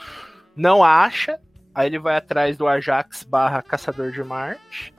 não acha, aí ele vai atrás do Ajax barra Caçador de Marte,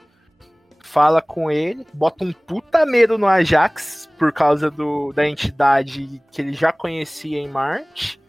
fala com ele, bota um puta medo no Ajax por causa do, da entidade que ele já conhecia em Marte.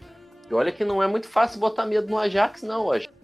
E olha que não é muito fácil botar medo no Ajax, não, Ajax.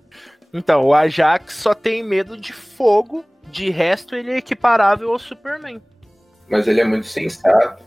Então, o Ajax só tem medo de fogo, de resto ele é equiparável ao Superman. Mas ele é muito sensato.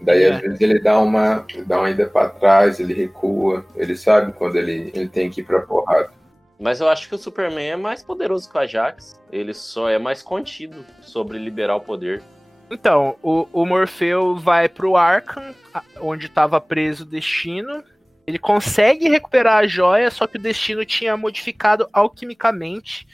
Daí, É. às vezes, ele dá uma, dá uma ida pra trás, ele recua, ele sabe quando ele, ele tem que ir pra porrada. Mas eu acho que o Superman é mais poderoso que o Ajax. Ele só é mais contido sobre liberar o poder. Então, o, o Morfeu vai pro Arkham, onde estava preso o Destino. Ele consegue recuperar a joia, só que o Destino tinha modificado alquimicamente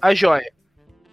a joia.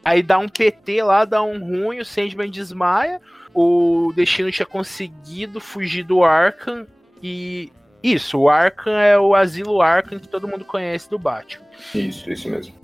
Aí dá um PT lá, dá um ruim, o Sandman desmaia. O Destino tinha conseguido fugir do Arkham e. Isso, o Arkham é o asilo Arkham que todo mundo conhece do Batman. Isso, isso mesmo.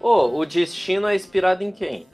Ô, o destino é inspirado em quem?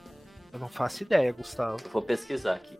Eu não faço ideia, Gustavo. Vou pesquisar aqui.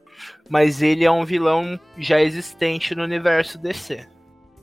Mas ele é um vilão já existente no universo DC.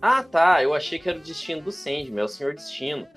Ah, tá. Eu achei que era o destino do Sandman, é o Senhor Destino.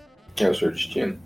É o seu destino.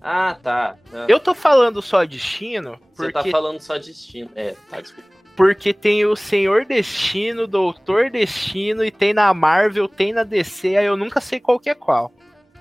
Ah, tá. Ah, Eu tô falando só destino Você tá porque, falando só destino. É, tá, desculpa. porque tem o Senhor Destino, Doutor Destino, e tem na Marvel, tem na DC, aí eu nunca sei qual que é qual.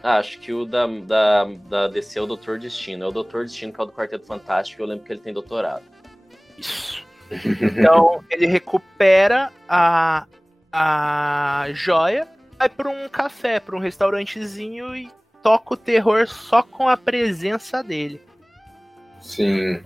Ah, acho que o da, da, da DC é o Doutor Destino. É o Doutor Destino que é o do Quarteto Fantástico. Eu lembro que ele tem doutorado. Isso. Então ele recupera a, a joia, vai pra um café, pra um restaurantezinho e toca o terror só com a presença dele. Sim.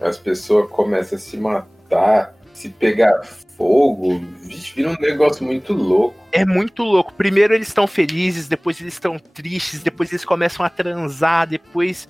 As pessoas começam a se matar, se pegar fogo, vixe, vira um negócio muito louco. É muito louco. Primeiro eles estão felizes, depois eles estão tristes, depois eles começam a transar, depois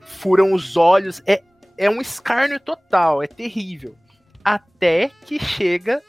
furam os olhos. É, é um escárnio total, é terrível. Até que chega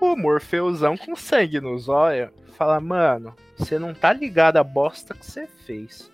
o Morfeuzão com sangue nos olhos. Fala, mano, você não tá ligado a bosta que você fez.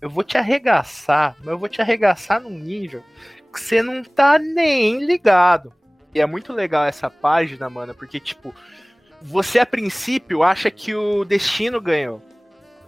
Eu vou te arregaçar, mas eu vou te arregaçar num nível que você não tá nem ligado. E é muito legal essa página, mano, porque, tipo, você a princípio acha que o destino ganhou.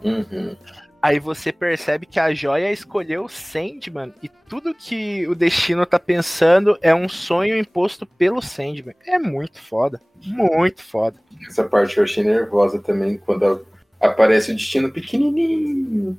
Uhum. Aí você percebe que a joia escolheu o Sandman e tudo que o destino tá pensando é um sonho imposto pelo Sandman. É muito foda. Muito foda. Essa parte eu achei nervosa também, quando aparece o destino pequenininho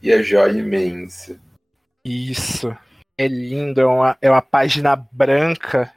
e a joia imensa. Isso. É lindo, é uma, é uma página branca.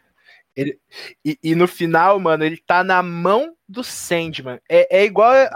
Ele, e, e no final, mano, ele tá na mão do Sandman. É, é igual a,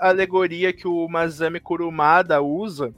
a alegoria que o Masami Kurumada usa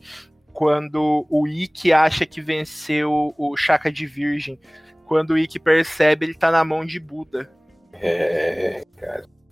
quando o Ikki acha que venceu o Chaka de Virgem. Quando o Ikki percebe, ele tá na mão de Buda. É,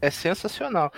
É sensacional.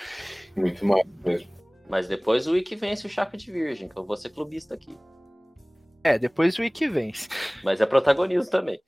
muito mal mesmo. Mas depois o Wiki vence o Chaka de Virgem, que eu vou ser clubista aqui. É, depois o Ikki vence. Mas é protagonismo também.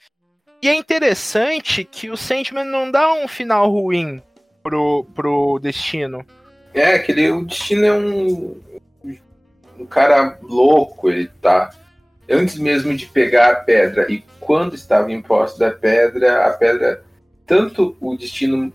E é interessante que o Sandman não dá um final ruim pro, pro destino. É, aquele, o destino é um, um cara louco, ele tá. Antes mesmo de pegar a pedra e quando estava em posse da pedra, a pedra. Tanto o destino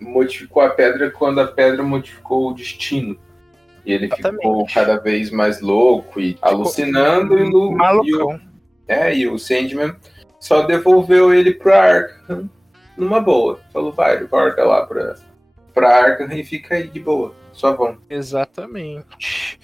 modificou a pedra quando a pedra modificou o destino. E ele ficou Exatamente. cada vez mais louco e alucinando e, o- e o, é, e o Sandman só devolveu ele pra Arkham numa boa. Falou, vai, volta lá pra, pra Arkham e fica aí de boa. Só vão. Exatamente.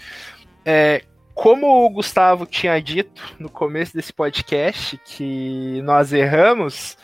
É, como o Gustavo tinha dito no começo desse podcast que nós erramos,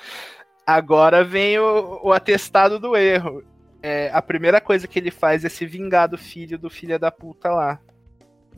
agora vem o, o atestado do erro. É, a primeira coisa que ele faz é se vingar do filho do filho da puta lá.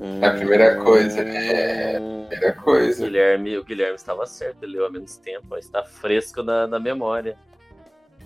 Hum, É a primeira coisa, né? hum, Primeira O coisa. Guilherme, o Guilherme estava certo, ele leu há menos tempo, mas está fresco na, na memória.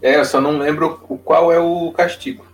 É, eu só não lembro o- qual é o castigo.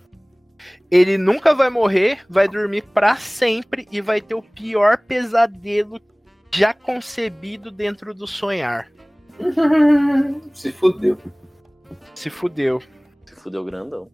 Ele nunca vai morrer, vai dormir pra sempre e vai ter o pior pesadelo já concebido dentro do sonhar. Se fudeu. Se fudeu. Se fudeu grandão.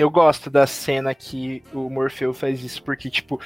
Eu gosto da cena que o Morfeu faz isso, porque, tipo,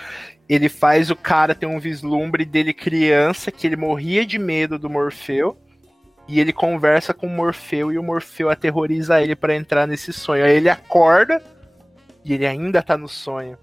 ele faz o cara ter um vislumbre dele criança, que ele morria de medo do Morfeu, e ele conversa com o Morfeu e o Morfeu aterroriza ele pra entrar nesse sonho. Aí ele acorda e ele ainda tá no sonho.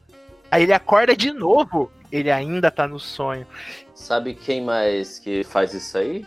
Aí ele acorda de novo, ele ainda tá no sonho. Sabe quem mais que faz isso aí?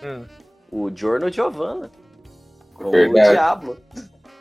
Hum. O Giorno Giovanna. Com Verdade. o Diablo.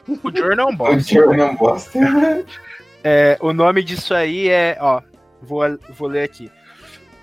O Jornal O Boss. Joe não bosta. É, o nome disso aí é, ó, vou, vou ler aqui.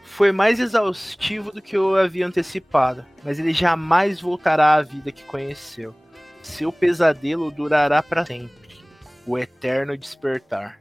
Foi mais exaustivo do que eu havia antecipado, mas ele jamais voltará à vida que conheceu. Seu pesadelo durará para sempre. O eterno despertar.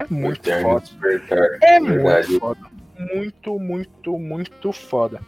É muito foda. Despertar. É Verdade. muito foda. Muito, muito, muito foda.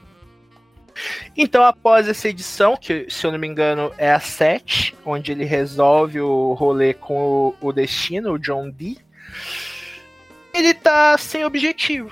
Então, após essa edição, que se eu não me engano é a 7, onde ele resolve o rolê com o, o destino, o John Dee, ele tá sem objetivo.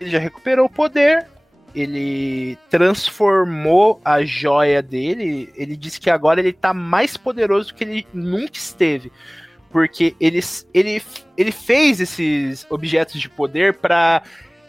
Ele já recuperou o poder, ele transformou a joia dele, ele disse que agora ele tá mais poderoso do que ele nunca esteve. Porque ele, ele, ele fez esses objetos de poder para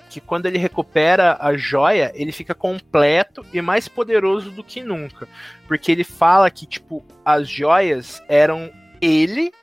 que quando ele recupera a joia, ele fica completo e mais poderoso do que nunca. Porque ele fala que, tipo, as joias eram ele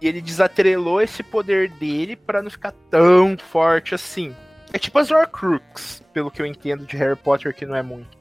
e ele desatrelou esse poder dele para não ficar tão forte assim. É tipo as Horcrux, pelo que eu entendo de Harry Potter, que não é muito.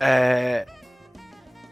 É...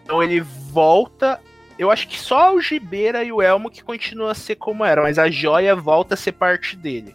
Então ele volta. Eu acho que só o Gibeira e o Elmo que continua a ser como era, mas a joia volta a ser parte dele.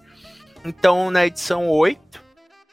Então, na edição 8,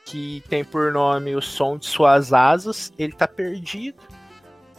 que tem por nome O Som de Suas Asas, ele tá perdido,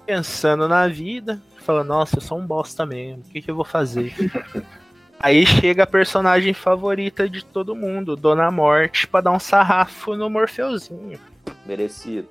pensando na vida, falando, nossa, eu sou um bosta mesmo, o que, que eu vou fazer? Aí chega a personagem favorita de todo mundo, Dona Morte, pra dar um sarrafo no Morfeuzinho. Merecido.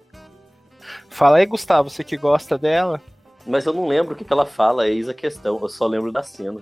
Fala aí, Gustavo, você que gosta dela? Mas eu não lembro o que, que ela fala, eis a questão. Eu só lembro da cena.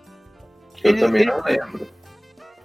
Eu Ele- também ele- não lembro.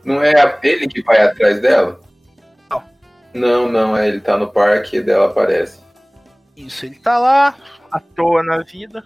Não é ele que vai atrás dela? Não. Não, não, é ele tá no parque e dela aparece. Isso, ele tá lá, à toa na vida.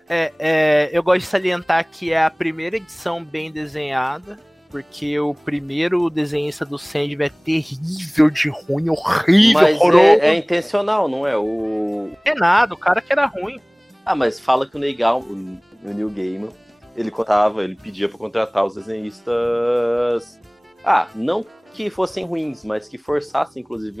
É, é, eu gosto de salientar que é a primeira edição bem desenhada, porque o primeiro desenhista do Sandman é terrível de ruim, horrível, Mas horroroso. é, é intencional, não é? O... É nada, o cara que era ruim. Ah, mas fala que o Neil, o, o Neil Gaiman, ele contava, ele pedia pra contratar os desenhistas. Ah, não que fossem ruins, mas que forçassem, inclusive,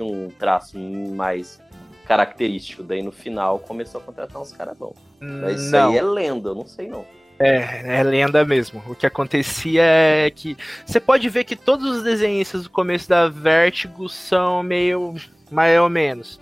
um traço mais característico. Daí no final começou a contratar uns caras bons. Mas isso não, aí é lenda, eu não sei não. é, é lenda mesmo. O que acontecia é que você pode ver que todos os desenhistas do começo da Vertigo são meio mais ou menos.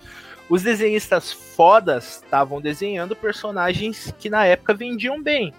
Os desenhistas fodas estavam desenhando personagens que na época vendiam bem.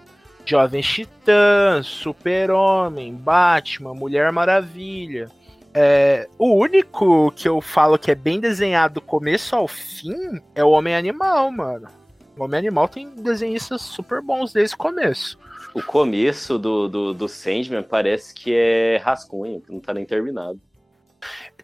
Jovens Titãs, Super-Homem, Batman, Mulher Maravilha. É, o único que eu falo que é bem desenhado do começo ao fim é o Homem-Animal, mano. O Homem-Animal tem desenhistas super bons desde o começo. O começo do, do, do Sandman parece que é rascunho, que não tá nem terminado.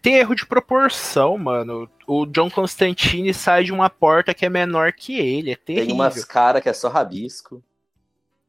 Tem erro de proporção, mano. O John Constantine sai de uma porta que é menor que ele. É terrível. Tem umas caras que é só rabisco,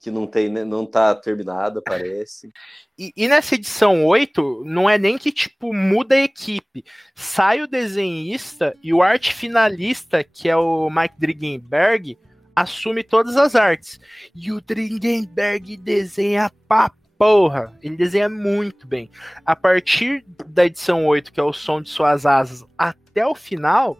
que não, tem, não tá terminada, parece. E, e nessa edição 8, não é nem que, tipo, muda a equipe. Sai o desenhista e o arte finalista, que é o Mike Dringenberg, assume todas as artes. E o Dringenberg desenha pra porra. Ele desenha muito bem. A partir da edição 8, que é o som de suas asas, até o final,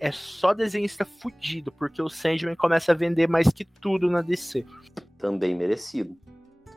é só desenhista fudido, porque o Sandman começa a vender mais que tudo na DC. Também merecido.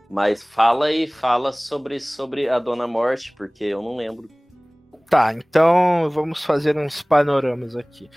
Mas fala aí, fala sobre, sobre a Dona Morte, porque eu não lembro. Tá, então vamos fazer uns panoramas aqui.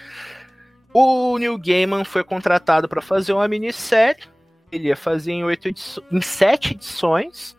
O Neil Gaiman foi contratado para fazer uma minissérie. Ele ia fazer em, oito em sete edições.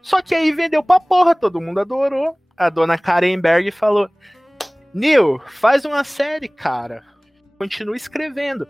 Só que aí vendeu pra porra, todo mundo adorou. a dona Karen Berg falou: Neil, faz uma série, cara. Continua escrevendo.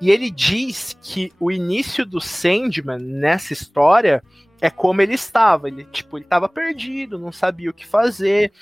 E ele diz que o início do Sandman nessa história é como ele estava. Ele, tipo, ele estava perdido, não sabia o que fazer.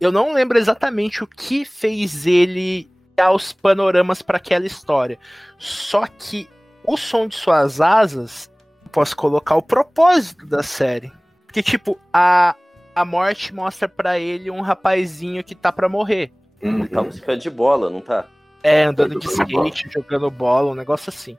Eu não lembro exatamente o que fez ele dar os panoramas para aquela história. Só que o som de suas asas, posso colocar o propósito da série. Porque, tipo, a, a morte mostra para ele um rapazinho que tá para morrer. Ele tá pé de bola, não tá? É, andando de skate, jogando bola, um negócio assim.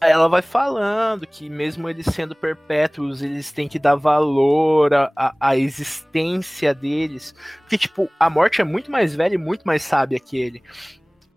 Aí ela vai falando que mesmo eles sendo perpétuos, eles têm que dar valor à, à existência deles. Porque, tipo, a morte é muito mais velha e muito mais sábia que ele.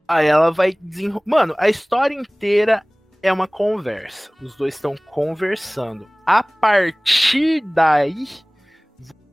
Aí ela vai desenro... Mano, a história inteira é uma conversa. Os dois estão conversando. A partir daí,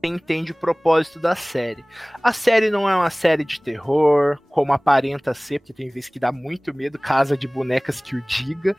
entende o propósito da série. A série não é uma série de terror, como aparenta ser, porque tem vezes que dá muito medo, casa de bonecas que o diga.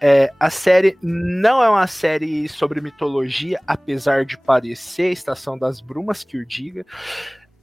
É, a série não é uma série sobre mitologia, apesar de parecer Estação das Brumas, que o diga.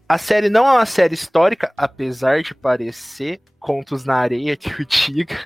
A série não é uma série histórica, apesar de parecer Contos na Areia, que o diga.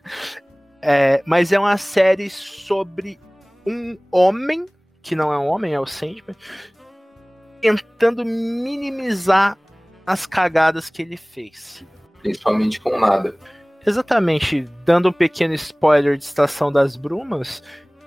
É, mas é uma série sobre um homem, que não é um homem, é o Sandman, tentando minimizar as cagadas que ele fez. Principalmente com nada. Exatamente, dando um pequeno spoiler de Estação das Brumas,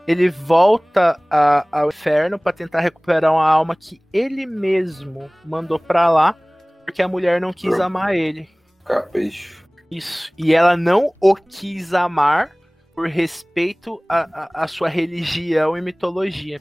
ele volta a, ao inferno para tentar recuperar uma alma que ele mesmo mandou para lá, porque a mulher não quis amar ele. Capricho. Isso. E ela não o quis amar por respeito à sua religião e mitologia.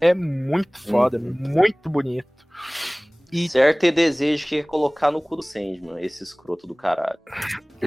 É muito foda, Uhum. muito bonito. E- Certo e desejo que é colocar no cu do Sandman, esse escroto do caralho.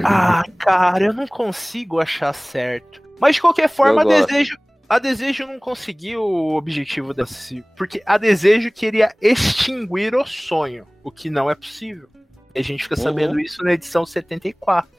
Ah, cara, eu não consigo achar certo. Mas de qualquer forma, a desejo, a desejo não conseguiu o objetivo desse. Porque a desejo queria extinguir o sonho, o que não é possível. E a gente fica Uhum. sabendo isso na edição 74.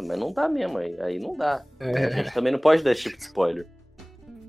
Mas não dá mesmo, aí, aí não dá. A É, gente também não pode dar esse tipo de spoiler.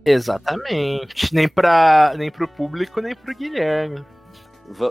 Exatamente. Nem, pra, nem pro público, nem pro Guilherme.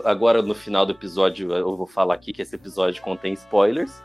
Agora, no final do episódio, eu vou falar aqui que esse episódio contém spoilers.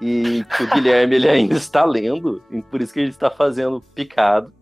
E que o Guilherme ele ainda está lendo, e por isso que ele está fazendo picado.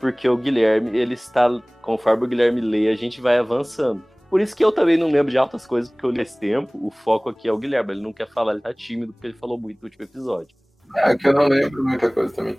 Porque o Guilherme, ele está. Conforme o Guilherme lê, a gente vai avançando. Por isso que eu também não lembro de altas coisas, porque eu li esse tempo. O foco aqui é o Guilherme. Ele não quer falar, ele tá tímido, porque ele falou muito no último episódio. É que eu não lembro muita coisa também.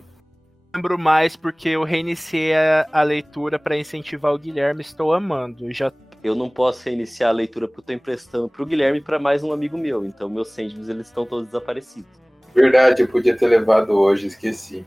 Lembro mais porque eu reiniciei a, a leitura pra incentivar o Guilherme. Estou amando. Eu já Eu não posso reiniciar a leitura porque eu tô emprestando pro Guilherme e pra mais um amigo meu. Então meus Sandmans, eles estão todos desaparecidos. Verdade, eu podia ter levado hoje, esqueci.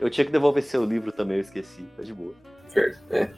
Eu tinha que devolver seu livro também, eu esqueci. Tá de boa. É.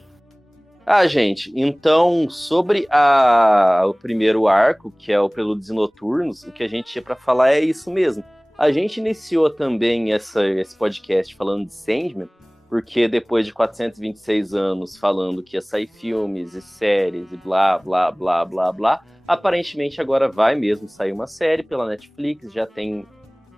Ah, gente, então, sobre a, o primeiro arco, que é o Prelúdios e Noturnos, o que a gente tinha pra falar é isso mesmo. A gente iniciou também essa, esse podcast falando de Sandman, porque depois de 426 anos falando que ia sair filmes e séries e blá, blá, blá, blá, blá, aparentemente agora vai mesmo sair uma série pela Netflix, já tem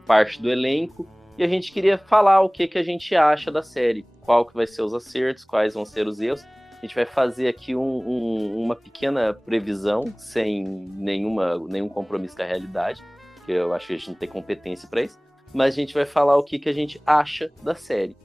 parte do elenco, e a gente queria falar o que, que a gente acha da série, qual que vai ser os acertos, quais vão ser os erros, a gente vai fazer aqui um- um- uma pequena previsão, sem nenhuma, nenhum compromisso com a realidade, que eu acho que a gente não tem competência para isso. Mas a gente vai falar o que, que a gente acha da série.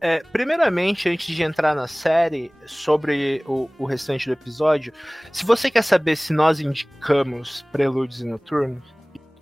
É, primeiramente, antes de entrar na série, sobre o, o restante do episódio, se você quer saber se nós indicamos prelúdios e noturnos,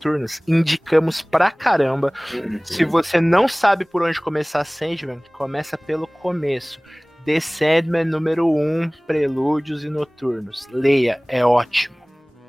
noturnos, indicamos pra caramba. Uhum. Se você não sabe por onde começar Sandman, começa pelo começo. The Sandman número 1, Prelúdios e Noturnos. Leia, é ótimo.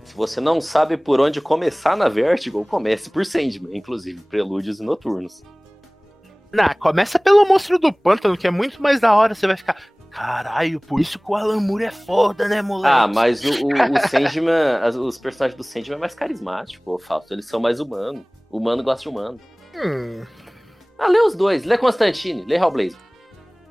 Se você não sabe por onde começar na Vertigo, comece por Sandman, inclusive Prelúdios e Noturnos. Não, começa pelo Monstro do Pântano, que é muito mais da hora. Você vai ficar, caralho, por isso que o Alan Moore é foda, né, moleque? Ah, mas o, o, o Sandman, os personagens do Sandman é mais carismático, ô Fausto. Eles são mais humanos. O humano gosta de humano. Hum, Ah, lê os dois. Lê Constantine, lê Hellblazer.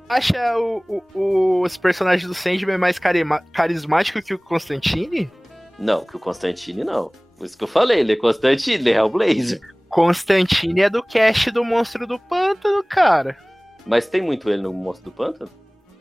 acha o- o- os personagens do Sandman mais carima- carismático que o Constantine? Não, que o Constantine não. Por isso que eu falei, lê Constantine, lê Hellblazer. Constantine é do cast do Monstro do Pântano, cara. Mas tem muito ele no Monstro do Pântano?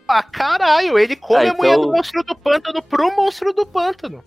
Ah, caralho, ele come Ah, a mulher então- do Monstro do Pântano pro Monstro do Pântano.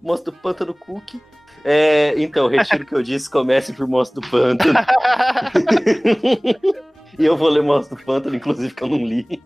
Monstro do Pântano Cookie. É, então, retiro o que eu disse, comece por Monstro do Pântano. e eu vou ler Monstro do Pântano, inclusive, que eu não li.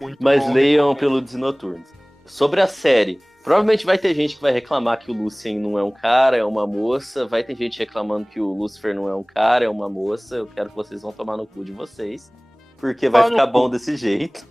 Muito Mas bom. leiam pelo Desnoturnos. Sobre a série, provavelmente vai ter gente que vai reclamar que o Lucien não é um cara, é uma moça. Vai ter gente reclamando que o Lucifer não é um cara, é uma moça. Eu quero que vocês vão tomar no cu de vocês. Porque vai ficar bom desse jeito.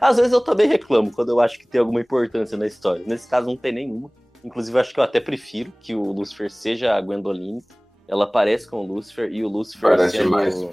Às vezes eu também reclamo quando eu acho que tem alguma importância na história. Nesse caso não tem nenhuma. Inclusive, eu acho que eu até prefiro que o Lucifer seja a Gwendoline. Ela aparece com o Lucifer e o Lucifer Parece sendo, demais.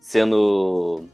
sendo.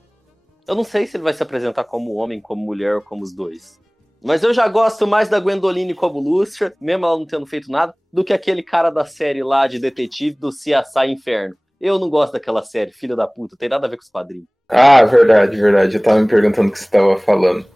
Eu não sei se ele vai se apresentar como homem, como mulher ou como os dois. Mas eu já gosto mais da Gwendoline como Lucifer, mesmo ela não tendo feito nada, do que aquele cara da série lá de detetive do CSI Inferno. Eu não gosto daquela série, filho da puta, tem nada a ver com os quadrinhos. Ah, verdade, verdade. Eu tava me perguntando o que você tava falando.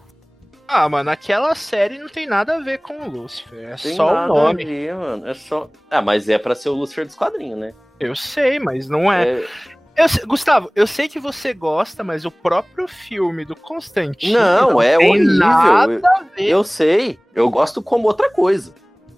Ah, mano, aquela série não tem nada a ver com o Lucifer. É Tem só o nada nome. A ver, mano. É só. Ah, mas é pra ser o Lucifer dos quadrinhos, né? Eu sei, mas não é. É- Eu Gustavo, eu sei que você gosta, mas o próprio filme do Constantino Não, é tem horrível. nada a ver. Eu sei, eu gosto como outra coisa.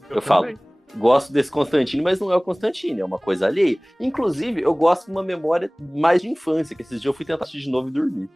eu falo. também. Gosto desse Constantino, mas não é o Constantino, é uma coisa alheia. Inclusive, eu gosto de uma memória mais de infância, que esses dias eu fui tentar assistir de novo e dormir.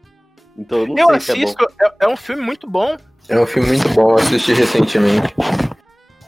Então eu não Eu sei se é bom. assisto, é, é um filme muito bom. É um filme muito bom, eu assisti recentemente.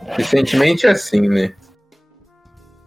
Recentemente é assim, né?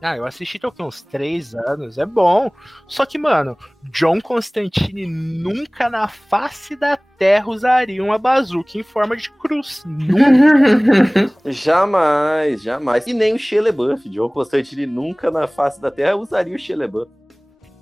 Ah, eu assisti tem uns três anos, é bom. Só que, mano, John Constantine nunca na face da Terra usaria uma bazuca em forma de cruz. Nunca. Jamais, jamais. E nem o LaBeouf. John Constantine nunca na face da Terra usaria o LaBeouf.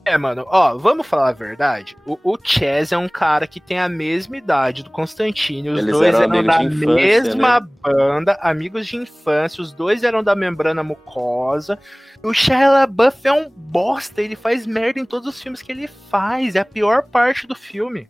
É, mano, ó, vamos falar a verdade. O, o Chaz é um cara que tem a mesma idade do Constantine. Os Eles dois eram eram da infância, mesma né? banda, amigos de infância. Os dois eram da membrana mucosa. O Shia LaBeouf é um bosta. Ele faz merda em todos os filmes que ele faz. É a pior parte do filme.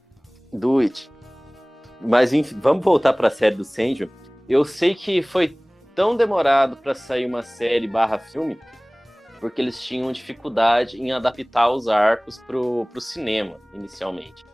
Do it. Mas enfim, vamos voltar pra série do Sandman. Eu sei que foi tão demorado pra sair uma série barra filme, porque eles tinham dificuldade em adaptar os arcos pro, pro cinema, inicialmente.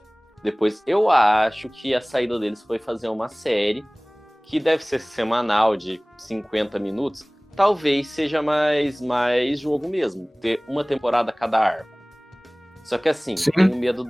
Depois, eu acho que a saída deles foi fazer uma série que deve ser semanal, de 50 minutos. Talvez seja mais, mais jogo mesmo, ter uma temporada a cada arco. Só que assim, Sim. tenho medo,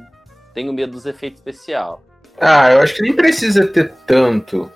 tenho medo dos efeitos especiais. Ah, eu acho que nem precisa ter tanto.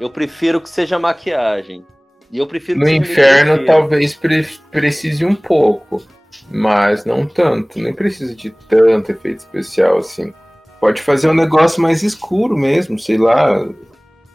Eu prefiro que seja maquiagem. E eu prefiro No inferno, talvez pre- precise um pouco. Mas não tanto. Nem precisa de tanto efeito especial assim. Pode fazer um negócio mais escuro mesmo, sei lá.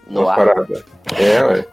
no Uma ar. parada. É, ué.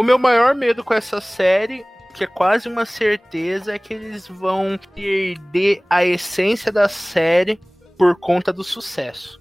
O meu maior medo com essa série, que é quase uma certeza, é que eles vão perder a essência da série por conta do sucesso.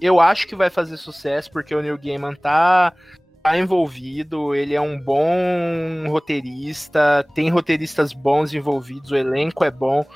Eu acho que vai fazer sucesso porque o Neil Gaiman tá, tá envolvido, ele é um bom roteirista, tem roteiristas bons envolvidos, o elenco é bom.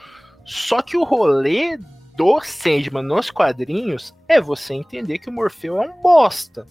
Só que o rolê do Sandman nos quadrinhos é você entender que o Morfeu é um bosta.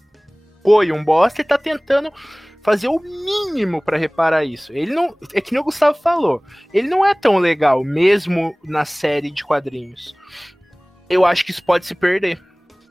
Foi um bosta e tá tentando fazer o mínimo pra reparar isso. Ele não. É que nem o Gustavo falou. Ele não é tão legal, mesmo na série de quadrinhos. Eu acho que isso pode se perder.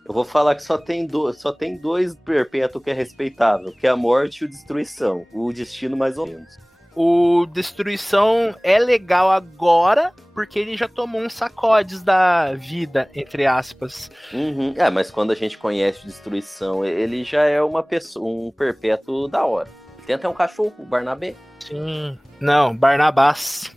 Eu vou falar que só tem, do, só tem dois perpétuos que é respeitável, que é a morte e o destruição. O destino, mais ou menos. O Destruição é legal agora, porque ele já tomou uns sacodes da vida, entre aspas. Uhum. É, mas quando a gente conhece o destruição, ele já é uma pessoa, um perpétuo da hora. Tem até um cachorro, o Barnabé. Sim. Não, Barnabás.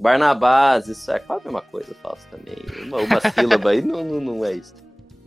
Barnabás, isso é quase a mesma coisa, eu faço também. Uma, uma sílaba aí não, não, não é isso.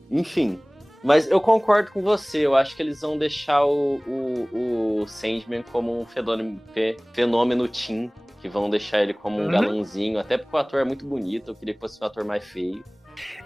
Enfim, mas eu concordo com você. Eu acho que eles vão deixar o, o, o Sandman como um fenômeno, fe- fenômeno teen. Que vão deixar ele como um Uhum. galãozinho. Até porque o ator é muito bonito. Eu queria que fosse um ator mais feio.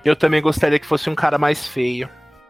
Eu também gostaria que fosse um cara mais feio.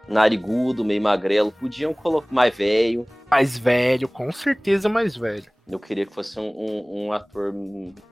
Narigudo, meio magrelo. Podiam colocar mais velho. Mais velho, com certeza mais velho. Eu queria que fosse um, um- um ator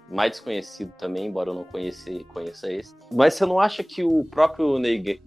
mais desconhecido também, embora eu não conheça, conheça esse. Mas você não acha que o próprio Neil.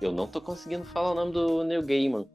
Eu não tô conseguindo falar o nome do Neil Gaiman.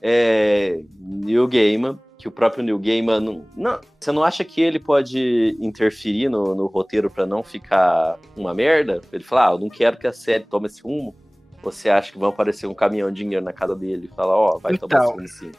É... Neil Gaiman, que o próprio Neil Gaiman... Não, não, você não acha que ele pode interferir no, no roteiro pra não ficar uma merda? Ele fala, ah, eu não quero que a série tome esse rumo. Você acha que vai aparecer um caminhão de dinheiro na casa dele e fala, ó, vai tomar Então. esse rumo sim.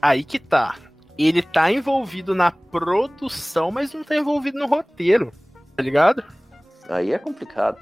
Aí que tá. ele tá envolvido na produção, mas não tá envolvido no roteiro, tá ligado? Aí é complicado.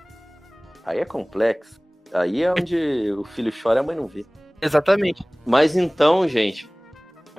Aí é complexo. Aí é onde o filho chora e a mãe não vê. Exatamente. Mas então, gente,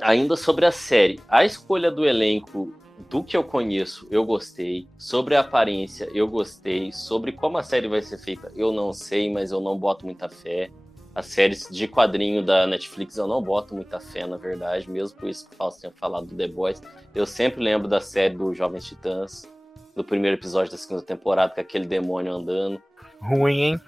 ainda sobre a série, a escolha do elenco do que eu conheço, eu gostei. Sobre a aparência, eu gostei. Sobre como a série vai ser feita, eu não sei, mas eu não boto muita fé. As séries de quadrinho da Netflix eu não boto muita fé, na verdade, mesmo por isso que o Fausto tinha falado do The Boys. Eu sempre lembro da série do Jovens Titãs, do primeiro episódio da segunda temporada, com aquele demônio andando. Ruim, hein?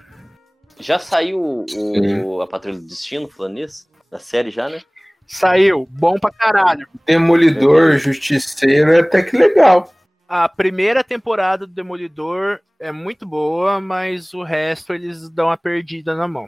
Já saiu o, a Patrulha do Destino, falando nisso? Da série já, né? Saiu, bom pra caralho. Demolidor, Justiceiro é até que legal. A primeira temporada do Demolidor é muito boa, mas o resto eles dão uma perdida na mão.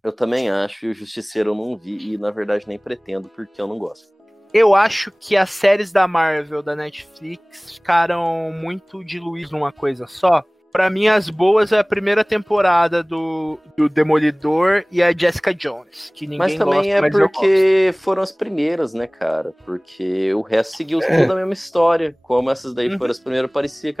Eu também acho, e o Justiceiro eu não vi, e na verdade nem pretendo, porque eu não gosto. Eu acho que as séries da Marvel, da Netflix, ficaram muito diluídas numa coisa só. Pra mim, as boas é a primeira temporada do, do Demolidor e a Jessica Jones, que ninguém Mas também gosta, é mas porque foram as primeiras, né, cara? Porque o resto seguiu É. toda a mesma história. Como essas daí Uhum. foram as primeiras, parecia que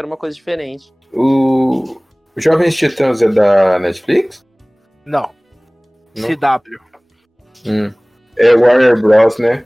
era uma coisa diferente. O Jovens Titãs é da Netflix? Não. Não? CW. Hum. É Warner Bros, né?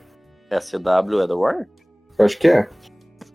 É a CW é da Warner? Acho que é.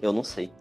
Eu não sei.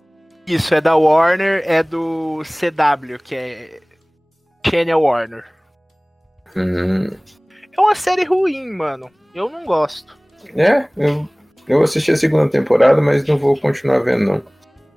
Isso, é da Warner, é do CW, que é Channel Warner. Hum. É uma série ruim, mano. Eu não gosto. É, eu, eu assisti a segunda temporada, mas não vou continuar vendo, não.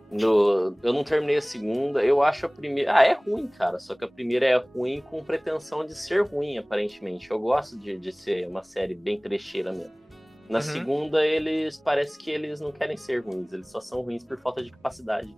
No- eu não terminei a segunda. Eu acho a primeira. Ah, é ruim, cara. Só que a primeira é ruim com pretensão de ser ruim, aparentemente. Eu gosto de, de ser uma série bem trecheira mesmo. Na Uhum. segunda, eles. Parece que eles não querem ser ruins. Eles só são ruins por falta de capacidade.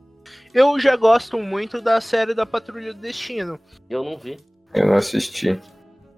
Eu já gosto muito da série da Patrulha do Destino. Eu não vi. Eu não assisti.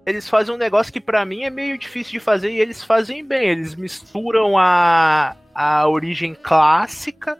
Eles fazem um negócio que pra mim é meio difícil de fazer e eles fazem bem. Eles misturam a, a origem clássica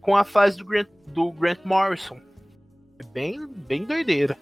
com a fase do Grant, do Grant Morrison. É bem, bem doideira.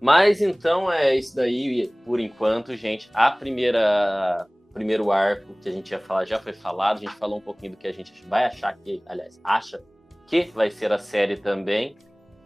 Mas então é isso daí, por enquanto, gente. A primeira primeiro arco que a gente ia falar já foi falado. A gente falou um pouquinho do que a gente vai achar que, aliás, acha que vai ser a série também.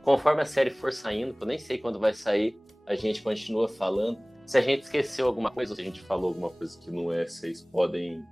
Conforme a série for saindo, que eu nem sei quando vai sair, a gente continua falando. Se a gente esqueceu alguma coisa, ou se a gente falou alguma coisa que não é, vocês podem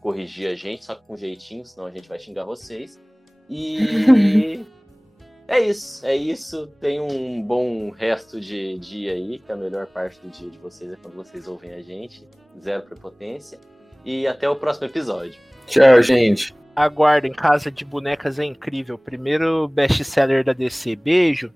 corrigir a gente, só com jeitinho, senão a gente vai xingar vocês. E é isso, é isso. Tenham um bom resto de dia aí, que a melhor parte do dia de vocês é quando vocês ouvem a gente. Zero prepotência. E até o próximo episódio. Tchau, gente. Aguardem, Casa de Bonecas é incrível. Primeiro best-seller da DC. Beijo.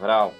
Vral.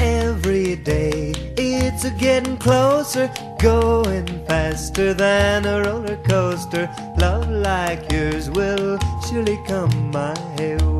Every day it's getting closer, going faster than a roller coaster. Love like yours will surely come my way.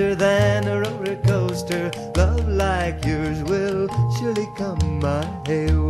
faster than a roller coaster. Love like yours will surely come my way.